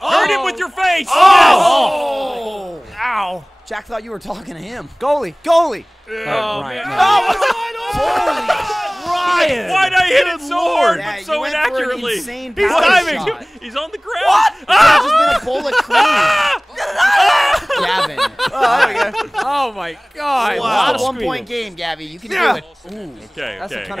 Hurt him with your face. Oh! Ow. Jack thought you were talking to him. Goalie. Goalie. Oh, Right, man. no. Ryan! Why'd I hit it so hard, Yeah, but so went for an inaccurately? insane He's diving. shot. He's on the ground. What? Ah! That's just been a bowl of cream. Ah! Gavin. Oh, there we. Oh my God! Wow. Wow. It's a one-point game, Gabby. You can Yeah. do it. Ooh. Okay, That's okay. the kind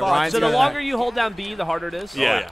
got of it. So the got longer you hold down B, the harder it is. Yeah. Oh, yeah.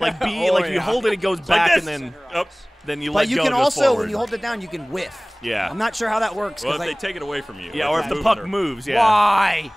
Like B, Oh, like you hold it, it goes back, this. and then Up. then you let But you go. can it goes also, forward. when you hold it down, you can whiff. Yeah. I'm not sure how that works. Well, 'cause if I, they take it away from you. yeah, like or if the puck or- moves. Yeah. Why?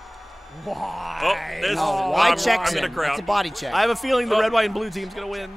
Oh, this. oh, I'm, why checks I'm him? gonna crowd. It's a body check. I have a feeling Oh. the red, white, and blue team's gonna win.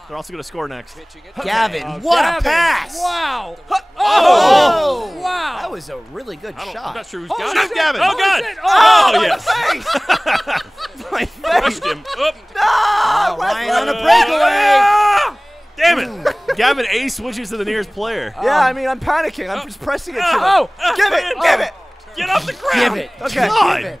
They're also gonna score next. Gavin, Oh, what Gavin. a pass! Wow! Oh! Wow! That was a really good I don't, I'm shot. not sure who's Oh, got shit. it. Gavin. Oh, Oh, God. shit. Oh, Oh, yes. My Crushed him. Up. Oh, Ryan on a breakaway. Ah! Damn it. Gavin A switches to the nearest player. Yeah, I mean, I'm panicking. I'm just pressing it to Oh! Ah, Give it. Give it. Get off the ground. Give it. Okay. God, Give it.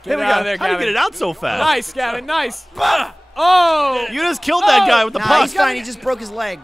here we go. there, How do you get it out so fast? Nice, Gavin. Nice. Oh! You just killed that Oh. guy with the Nah, puck. he's fine. He just broke his leg.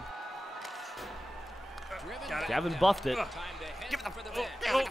Gavin buffed it.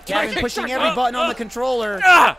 Gavin pushing every button on the controller. Ah!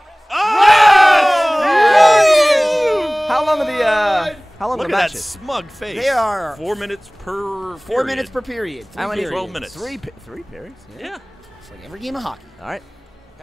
How long are the uh? How long Look are the at that smug face. They are Four minutes per. four period. minutes per period. How many? Three Twelve periods. minutes. Three. Three periods. Yeah. It's like every game of hockey. All right.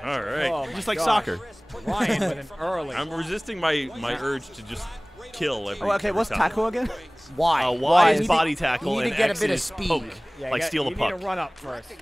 All right. Oh, Just like God. soccer. Ryan with an early. I'm resisting my my urge to just kill every. Oh, okay. every What's time. tackle again? Why? Uh, y You is body to- tackle You need and to get X a bit of speed. poke. Yeah, like you steal got, puck. you puck. need to run up first.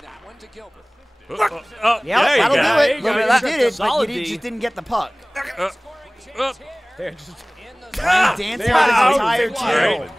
Oh, oh, oh, Yeah, there you that'll go. do it. you Look, go. you That's did it, but solid you did, D. just didn't get the puck. Uh, uh, There, just Ryan dancing There on it his entire All team.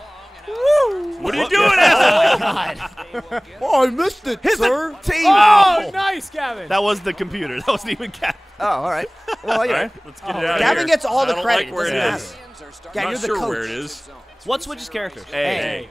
Right. What are you doing, asshole? God. oh, I missed it, sir. Team. Oh, nice, Gavin. That was the computer. That wasn't even Cap. Oh, all right. Well, All yeah. right, let's get it out of Gavin here. gets all I the don't credit. Like where It it doesn't is. matter. I'm not you're the sure coach. where it is. What switches characters? A. Hey.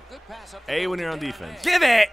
A when you're on defense. Give it.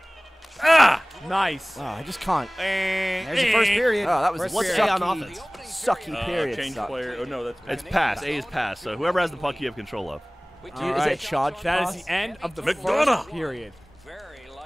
Ah, nice. Oh, I just can't. There's the first period. Oh, that was First what's period. sucky on offense. Sucky Uh, period. change suck. player. Oh no, that's It's pass. A is pass. So whoever has the puck, you have control of. Do you- is it a charge That the end of the McDonagh. first period.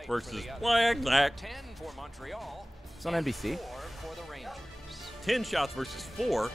Versus Black Black. It's on NBC. 10 shots versus 4.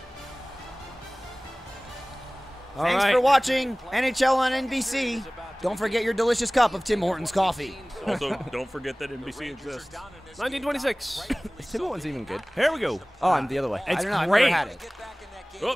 All Thanks right. for watching NHL on NBC. Don't forget your delicious cup of Tim Hortons coffee. Also, don't forget that NBC exists. 1926. Tim Hortons even good. Here we go. Oh, I'm the other way. I don't know. I've great. never had it. Oh,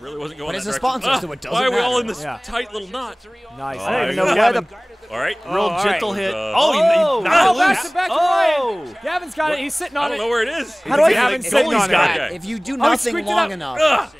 really wasn't going But that it's a direction. sponsor, Ah, so it doesn't Why are we all in this Yeah. tight little knot? Nice. Oh, I don't know you where go. the. All right. Real all gentle right. hit. Uh, oh, you oh, knocked Oh, it loose. it back to Oh. Ryan. Gavin's got it. He's sitting I on don't it. know where it is. How do I? Gavin's sitting on it. it. If you do nothing long enough,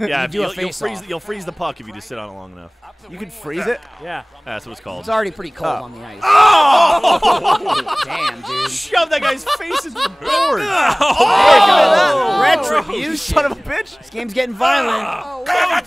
Yeah, do a you'll, you'll face freeze. off. You'll freeze the puck if you just sit on it long enough. You can freeze it. Yeah. That's what it's called. it's already pretty cold Oh. on the ice. Oh! Damn, dude. Shove that guy's face into the board. Oh, retribution. You son of a bitch. This game's getting violent. Oh,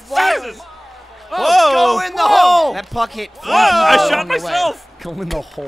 wow. Jesus. Go Whoa! in the hole. That puck hit. Whoa, I shot myself. Go in the hole.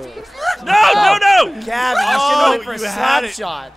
No, no, no. Gavin, you should Oh, have went for a slap had it. shot.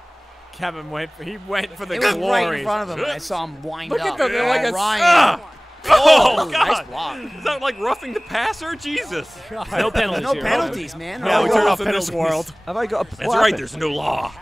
Kevin went. For, he went for the It was right in front of him. I saw him wind Look at up. them, they're like Oh, a- Ryan. Ah. Oh, Ooh, nice God. block. Is that like roughing the passer? Jesus. No penalties No here. penalties, man. Yeah, we No turn rules off in this world. Have I got a? That's right. There's no law.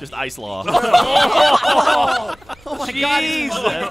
Just ice law. Oh, oh my Jesus. God.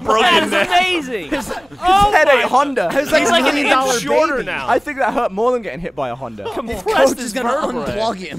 Broken oh. That's neck. amazing. His oh head ain't Honda. It was like He's like an million dollar inch shorter baby. now. I think that hurt more than getting hit by a Honda. His Compressed is gonna unplug him.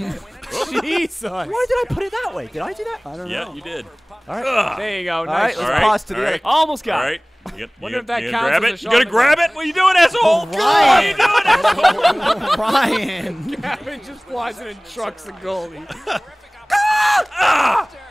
Jesus. Why did I put it that way? Did I do that? I don't Yeah, know. Yeah, you did. All right. Ugh. There you go. All Nice. right, let's All right, pass to all the right. other. Almost got it. right. You, you, Wonder if you that gonna counts grab as a it? You gonna shot. grab it? What are you doing, asshole? Ryan. Ryan. Gavin just flies in and trucks the goalie.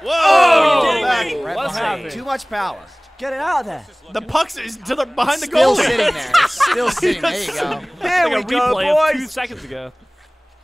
Whoa! Oh, you kidding me? Right What's happening? Too much power. Get it out of there. The puck's is to the behind the Still sitting there. Still sitting. There you go. Here Like we a go, replay of two boys. seconds ago.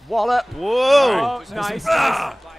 Wallet. Whoa! Oh, nice. Ah. nice.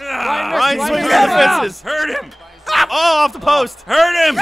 Ah. Ryan Ryan missed, swinging Ryan at the missed. fences. Hurt him. Oh, off the post. Hurt him.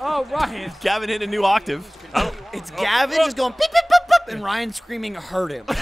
Oh, Ryan. Gavin hit a new octave. It's Gavin just going beep, beep, beep, beep, and Ryan screaming hurt him.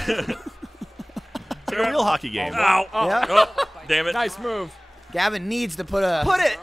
It's like a real hockey game. Ow. Yeah. Oh, damn it. Nice move. Gavin needs to put a Put it.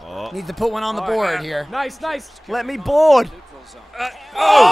Oh. needs to put one on the board here. Nice, nice. Let me board.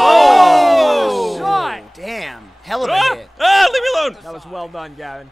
Oh, shot. Damn. Hell of a Ah, hit. ah, leave me alone. That was well done, Gavin.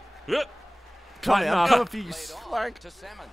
Come Button on, I'm up. coming for you, you slag.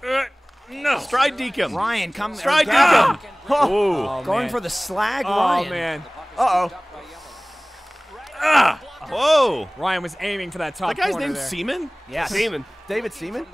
uh, no. Stride Deacon. Ryan, come Stride Gavin, Deacon. Oh. Oh, Going man. for the slag, Oh, Ryan. man. Uh oh. Ah. Whoa. Ryan was aiming for that top That guy's corner name's there. Seaman? Yes. Seaman. David Seaman.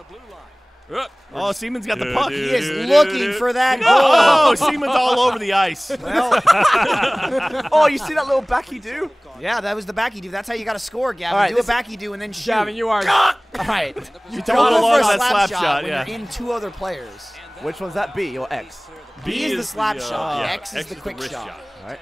Uh, Oh, Seaman's got the puck. He is looking for that goal. Oh, Seaman's all over the ice. Well, Oh, you see that little backy do? yeah, that was the backy do. That's how you got to score, Gavin. All right, do a backy do and then shoot. Gavin, you are. All right. You Don't don't go for a on that slap, slap shot, shot, when yeah. you're in two other players. Which one's that? B or X? B is the slap uh, shot. yeah, X is the quick wrist shot. All right.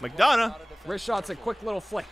McDonagh. Wrist shot's a quick little flick.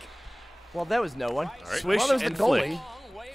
Well, there was no one. right. Swish Well, there's the and flick.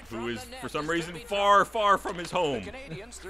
Goalie. Who is, for some reason, far, far from his home.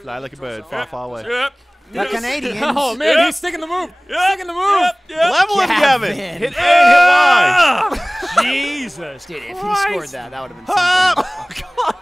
Fly like a bird, far, far away. Yep. The Yes. Canadians. Oh, man, Yep. he's sticking the move. Yep. Sticking the move. Yep. Yep. Level him, Gavin. Gavin. Hit A and hit Y. Jesus. Dude, if he scored that, that would have been something. Oh, God.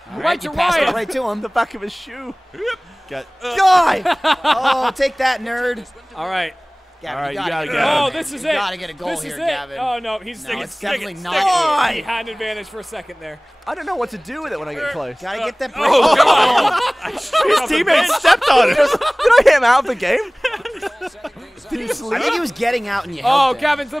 All Right you to Ryan. right to him. The back of his shoe. Yep. Got uh, Die! Oh, take that, nerd. All right. Gavin, All right, you you gotta gotta get go. it, Oh, this is you it. gotta get a goal this here, is it. Gavin. Oh, no, he's no, sticking it's stick definitely stick not it. Oh, he had an advantage for a second there. I don't know what to do with it when I get uh, close. Gotta get that oh, break. Oh, God. His teammate stepped on him. Did I hit him out of the game? Did he I think he was getting out and you Oh, helped him. Gavin's the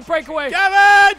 breakaway. Gavin!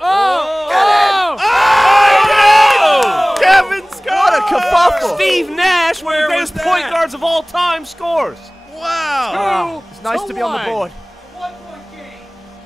Oh, Oh! oh Gavin scored! What a kerfuffle! Steve Nash, one of the greatest point guards of all time, scores. Wow! oh. It's nice to be on the board.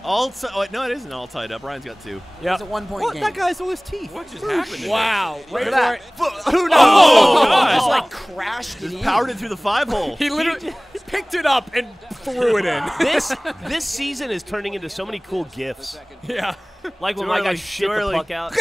All ti- oh, no, it isn't all tied up. Ryan's got two. Yeah, It's a one-point What? game. That guy's all his teeth. What just happened? to Wow. Wait Look for at it. that. Who knows? Oh, oh Just God. like crashed it in. Powered it through the five hole. He literally picked it up and threw it in. This this season is turning into so many cool gifts. yeah. Like when Too my early, guy shit the early. puck out.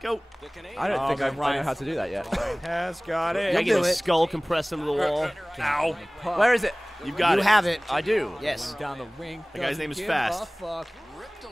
Go. I don't Oh, think I, I know Ryan. how to do that yet. Has got it. I You'll get do his skull compressed into the wall. Ow. Where is it? You've got You it. have it. I do. Yes. Down the ring. That guy's name is Fast.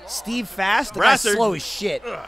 Steve Fast, the guy's Brassard. slow as shit. Oh,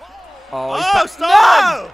oh, he's Oh, back. stop!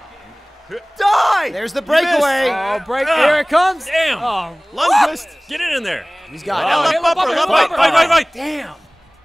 Die! There's the breakaway. Oh, break. Here it comes. Damn. Oh, Lundqvist. Get it in there. He's got Oh, it. hit Up, upper, hit up, upper. Fight, fight, fight, fight. Damn.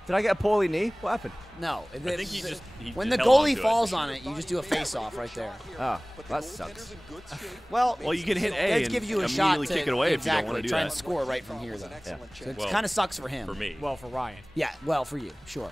Did I get a poorly knee? What happened? No. I think he just he when just the goalie onto it. falls on it, you just do a face-off right there. Oh, that sucks. Well, Well, you can hit A that and gives you a shot immediately to kick it away if you don't exactly, wanna do try that. and score right from here, though. Yeah. So it Well, kind of sucks for him. For me. Well, for Ryan. Yeah, well, for you, sure.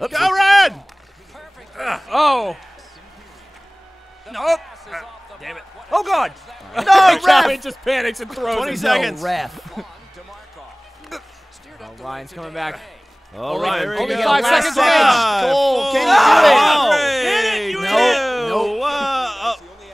Go Red! Oh. Nope. Damn it. Oh God! No, No, Gavin ref! just panics and throws 20 it. seconds. ref. Oh, Ryan's coming back. All right. Only here we go. five Last seconds five, left. Goal. Can you do it? three, No. two, one.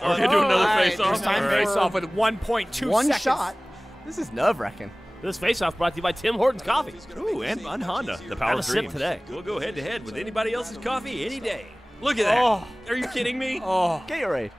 Are we gonna do another All right, face off? there's time face-off with 1.2 one seconds. shot. This is nerve wracking. This face-off brought to you by Tim Hortons Coffee. Ooh, and, and Honda, the Have power a of sip dreams. today. We'll go head to head with anybody else's coffee any day. Look at that. Oh. Are you kidding me? Oh. Gatorade.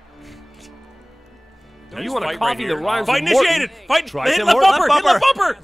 Don't You want a fight coffee right that rhymes Fight with Morton. initiated. Fight. Try hit Tim left Horton. bumper. Hit left bumper.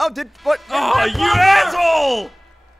Oh, did what? Oh, you asshole!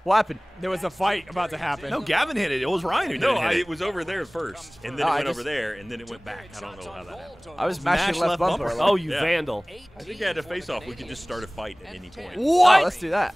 What happened? There was a fight about to happen. No, Gavin hit it. It was Ryan who did No, hit I, it. it was over there first, and then Oh, it went just- over there, and then it went back. I don't know how that happened. I was mashing Mash left, left bumper. bumper. Oh, you Yeah. vandal. I think I had a face off. We could just start a fight at any point. What? let's do that.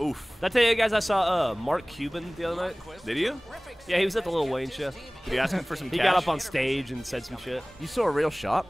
Oof. Did I tell you guys I saw uh, Mark Cuban the other night? Did you? Yeah, he was at the Lil Wayne show. Did you ask him for some He cash? got up on stage and said some shit. You saw a real shark?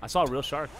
I saw a real shark.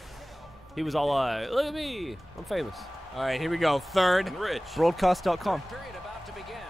He was all like, "Look at me, I'm famous." All right, here we go. Third. And Rich. Broadcast.com.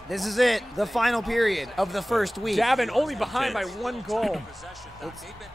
This is it. The final period of the first week. Gavin only behind by one goal.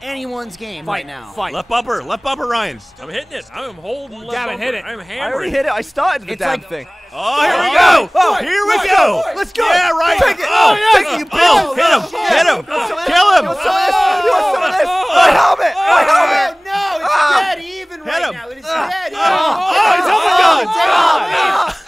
Anyone's game Fight right now. Fight. Left bumper. Left bumper, Ryan. I'm hitting it. I'm holding left Gavin, bumper. hit it. I'm I already hit it. I started the It's damn like- thing. Oh, here we go. Oh, here we go. Let's go. Yeah, right. Take it. Oh, Oh, take it, you Oh, bitch. hit him. Hit him. Kill him. You want some of this? You want some of this? My helmet. My helmet. Oh, no, it's Ah. dead even Hit right him. now. It is dead. Oh, he's up the gun.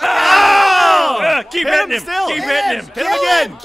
Ah, keep Hit hitting him him. still. Keep hitting him. Hit him again.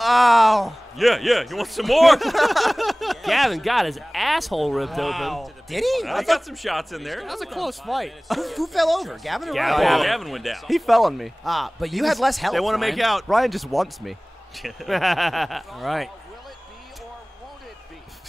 Oh. Yeah, yeah. You want some more? Gavin got his asshole ripped open. Did he? I got some shots in there. That was a close fight. Who, who fell over? Gavin or Gavin. Ryan? Oh, Gavin went down. He fell on me. Ah, but you had less health. They want to make out. Ryan just wants me. All right.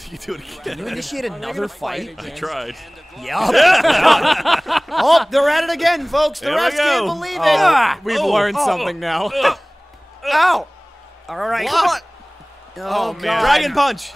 You do it again. You initiate another fight. I tried. Yup. oh, they're at it again, folks. The There we refs can't believe oh. it. Oh, we've Oh, learned oh, something now. Ow. All right. Come on. Oh, oh, man. God. Dragon punch.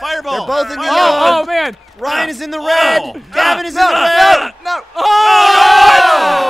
Fireball. They're both in the oh, yellow. oh, man. Ryan is in the oh. red. Oh. Gavin is in the red. No. Oh!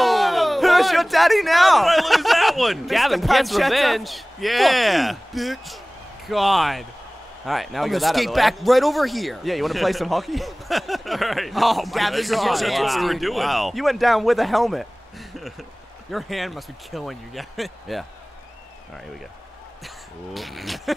Who's your daddy now? How did I lose that one? Gavin gets revenge. Yeah. Bitch. God. All right, now I'm we gonna got that skate of the way. back right over here. Yeah, you want to play some hockey? All right. Oh, my Gavin, this is your God. chance. That's what we were doing. Wow. You went down with a helmet. Your hand must be killing you, Gavin. Yeah. All right, here we go.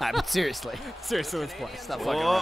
Nah, but seriously, Seriously, let's play. stop fucking Whoa.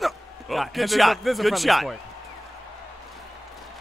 around. God, good this is a- shot. this is a Good shot. sport.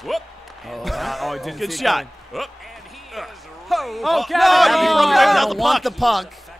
Whoop. Uh, oh, didn't Good see shot. Whoop. coming. Oh, no, Gavin. you Oh, broke I right don't out the want puck. the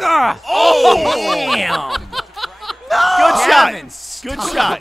puck. Oh. Damn. Good shot. Gavin, Good shot.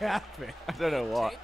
Gavin. I don't know what.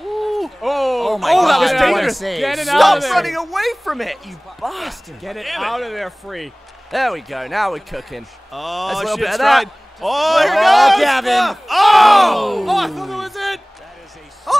Oh, Oh my oh, God, that was what dangerous. save. Get it Stop out Stop of there. running away from it, you bastard. Get it Damn it. out of there free. There we go. Now we're cooking. Oh, That's a little shit bit of stride. that. Oh, here it Oh, goes. Gavin. Oh. Oh, I thought that was it.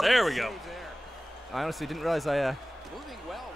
There we go. I honestly didn't realize I. Uh,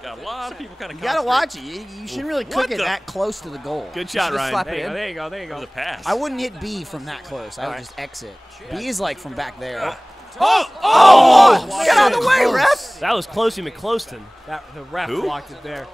Got a lot of people kind of. You gotta watch it. You, you shouldn't really What cook it the- that close to the goal. Good shot, just Ryan. slap There it you go. in. There you go. There you was go. a pass. I wouldn't hit B from that close. I would just exit. B is like from back there. Oh. Oh! oh! oh! oh! Get out of the way, ref! That was Closey McCloston. That the ref Who? blocked it there.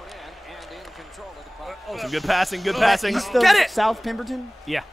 Some good passing. Good passing. East of Get it. South Pimberton? Yeah.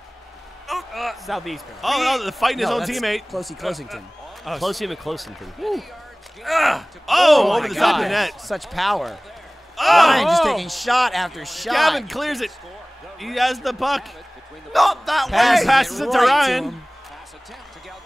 Southeast. Oh, no, the fighting his No, own that's teammate. Closey Closington. Closey McClosington. Oh, my over the top of the net. Such power. Oh. Ryan just taking shot after shot. Gavin clears it. He has the puck. Not that Passes way! Passes it to right Ryan. him.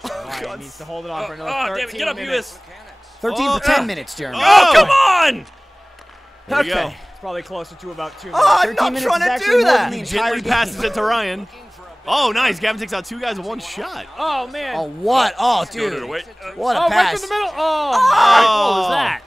Ryan needs to hold it on for another Oh, 13 damn it. Get up, minutes. US. 13 Oh, for 10 ah. minutes, Jeremy. Oh, come on. There we go. Okay. It's probably closer to about two Oh, minutes. I'm not trying to do that! the He gently passes it to Ryan. Oh, nice. Gavin takes out two guys with one shot. Oh man. Oh, what? Oh, Go to the dude. way. Uh, What a oh, right pass. through the middle. Oh. What was that?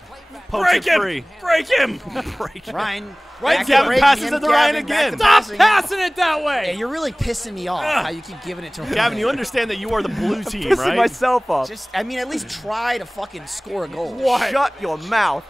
Pokes break him. free. Break him. Break it. Ryan, Right, Gavin passes him, it to Ryan Gavin, back again. to Stop passing. passing it that way. Yeah, you're really pissing me off how you keep giving it to Ryan. Gavin, you understand that you are the blue team, Pissing right? myself off. Just, I mean, at least try to fucking score a goal. What? Shut your mouth.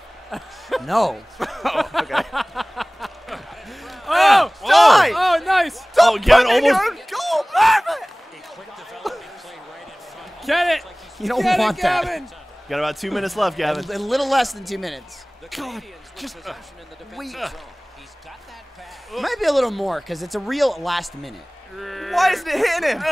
No. Oh, Die! oh, nice. oh, Gavin oh, Put your almost. own goal. Perfect. Get it. You don't Get want it, that. Gavin. Got about two minutes left, Gavin. A little less than two minutes. God, uh, We, Might be a little more because it's a real last minute. why isn't it hitting him?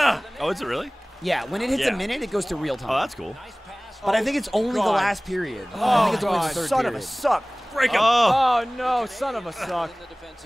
Oh, is it really? Yeah, when it hits Yeah. a minute, it goes to real time. Oh, that's cool. but I think it's only the last period. I think it's only God. the third Son period. of a suck. Break him. Oh, Oh no, son of a suck.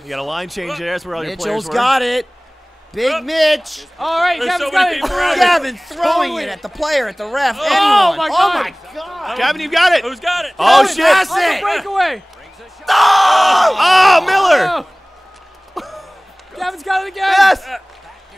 you got a line change there. That's where all your Mitchell's players were. got it. Big Mitch. All right, There's Gavin's so got it. people Gavin throwing it at the player, at the ref, Oh, anyone. Oh, my Oh God. my God. Gavin, you got it. Who's got it? Oh Gavin, shit! pass it. breakaway. Oh, Miller! Oh. Gavin's got it again. Yes.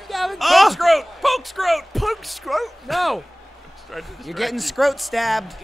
Gavin. Poke oh. scrote. Poke scrote. Poke scrote. No. You're getting scrote stabbed.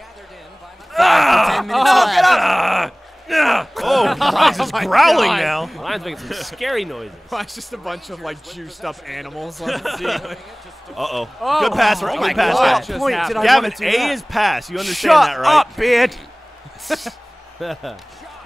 Ah. Five to ten minutes oh, left. Ah. Oh, Ryan's just growling God. now. Ryan's making some scary noises. It's just a bunch of like juiced up animals on the scene. Uh oh. Oh. Good pass, Oh Good pass. God. Ryan. Point did I Gavin, want? A is pass. You understand Shut that, right? up, beard.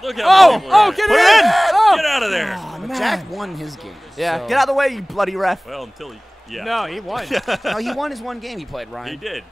Look how Oh, many people oh, are get there. it in. Oh. Get out of there. But Jack won his game. Yeah, so- get out of the way, you bloody ref. Well, until he. Yeah. No, he won. No, he won his one game he played, Ryan. He Ryan.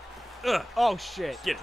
did. Oh shit. Get it.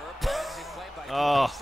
Oh,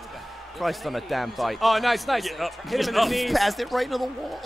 Christ on a damn bike. Oh, nice, nice. Get up. Hit him in the up. knees. Passed it right into the wall.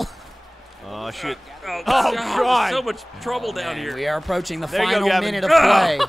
oh shit. Oh, Oh, God. So much trouble down And here. we are approaching the There you go, final minute of play.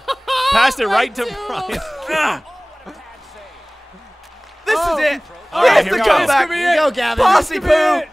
Passed it right to Ryan. Ah. This Oh. is it. All right, Here's here the we go. comeback. This Here you go, Gavin. Posse This could be poo.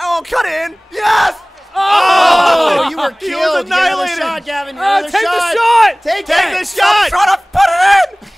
Oh, cut in. Yes. Oh, you were He killed. was You got annihilated. shot, Gavin. Oh, take shot. the shot. Take, Take it. the shot. Trying to put it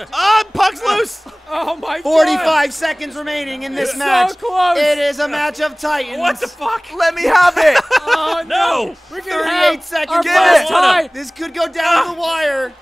in. Ah, puck's loose. Oh my god. 45 seconds remaining in this So match. close. It is a match of titans. What the fuck? Let me have it. Oh No. We can 38 have seconds Get first it. tie. This could go down the ah. wire.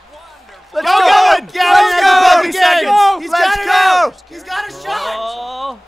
Let's Go, go. Gavin. Gavin Let's has go. the puck 30 again. seconds. He's Let's got it go. out. He's got a shot. Oh.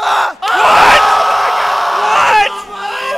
Ah!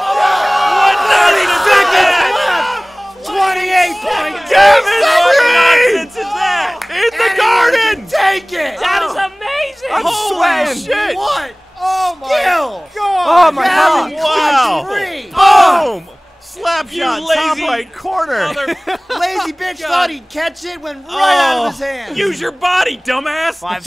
Not even Seconds left. 28 points. Gavin, What free nonsense is that? in the garden. Take it. That is amazing. I'm Holy sweating. shit! What? Oh my Skill. Oh my Gavin god. Wow. Crunch Boom! Slap You shot, top lazy right corner. Mother, free. Lazy bitch thought he'd catch it, went right out of his hands. Use your body, dumbass. Five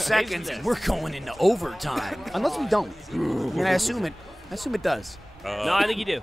seconds. We're going into overtime. Unless we don't. I mean, I assume it. I assume it does. Uh, no, I think you do.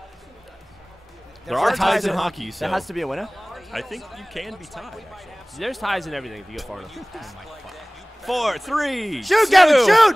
There are ties in hockey, so There has to be a winner. I think you can be tied. Actually. There's ties in everything if you go far enough. Oh four, three, Shoot, two. Gavin, shoot!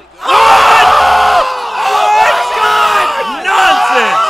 Nonsense.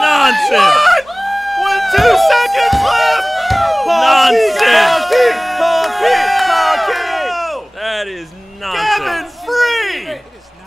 Nonsense. With two seconds left. Nonsense. Hockey, hockey, That is Gavin nonsense. free.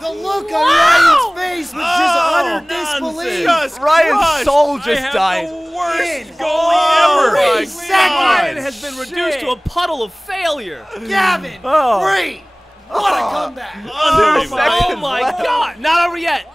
The look on Ryan's face was just Oh, utter disbelief. Just Ryan's crushed. soul I just have died. the worst In goalie ever. seconds. Ryan has been reduced to a puddle of failure. Gavin, Oh. free! What a oh. comeback! Unbelievable. Oh my god. Not over yet.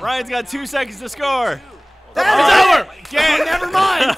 Ryan's got two seconds to score. That is over. Get Oh, never mind.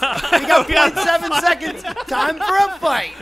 We got seven seconds. Time for a fight.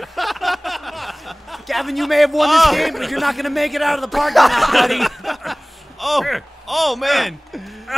Gavin, you may have won this Oh. game, but you're not going to make it out of the parking lot, buddy. Oh, oh man.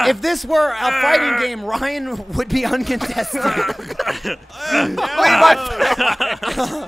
If this were a fighting game, Ryan would be uncontested.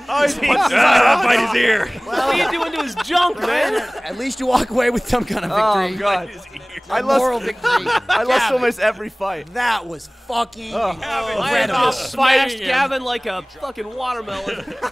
Oh, he's bite his ear. What are you doing to his junk, man? At least you walk away with some kind of victory. Oh victory. god. I A moral victory. I lost Gavin, almost every fight. That was fucking I incredible. just smashed Gavin like a fucking watermelon.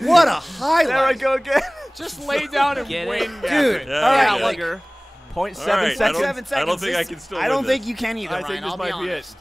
What a highlight. There I go again. Just lay down and Get it? win, Dude, Yeah, all right, yeah. like, Gallagher. Seven right, I seconds. don't- seven seconds. I don't think I can still I don't win think this. you can either, I Ryan. think this I'll might be be honest. it.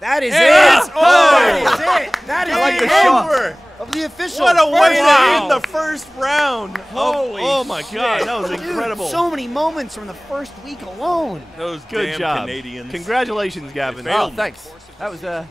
That is Yeah. it. Oh. That is it. That is I like the the shot. Of the official. What a way first to end the first round. Holy oh, oh my god, that was Dude, incredible. so many moments from the first week alone. Those Good damn job. Canadians. Congratulations, Gavin. They Oh, thanks. That was uh.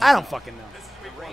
I don't fucking know.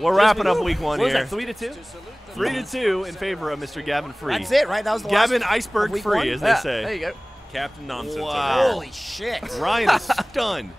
We're wrapping up week one What was here. that? Three to two. Three to two in favor of Mr. Gavin Free. That's it, right? That was the Gavin last Iceberg week Free, one? as Yeah, they say. There you go. Captain Nonsense. Wow. Holy shit. Ryan is stunned.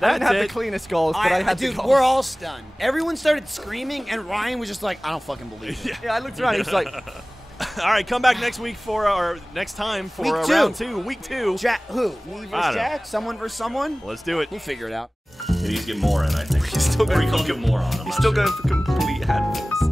I didn't have it. the cleanest goals, but I, I, had the dude, goals. we're all stunned. Everyone started screaming, and Ryan was just like, I don't fucking believe it. Yeah, I looked around. He was like, All right, come back next week for or next time for Week uh, two. round two, week two. Jack, who? Me I versus don't know. Jack? Someone versus someone? Let's do it. We'll figure it out. He needs to get more in, I think. He's still Or going he for could get more on. I'm He's still sure. going for complete handfuls.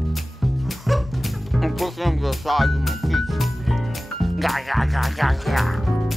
I'm pushing him to the side with my feet. Gah, gah, gah, gah, gah.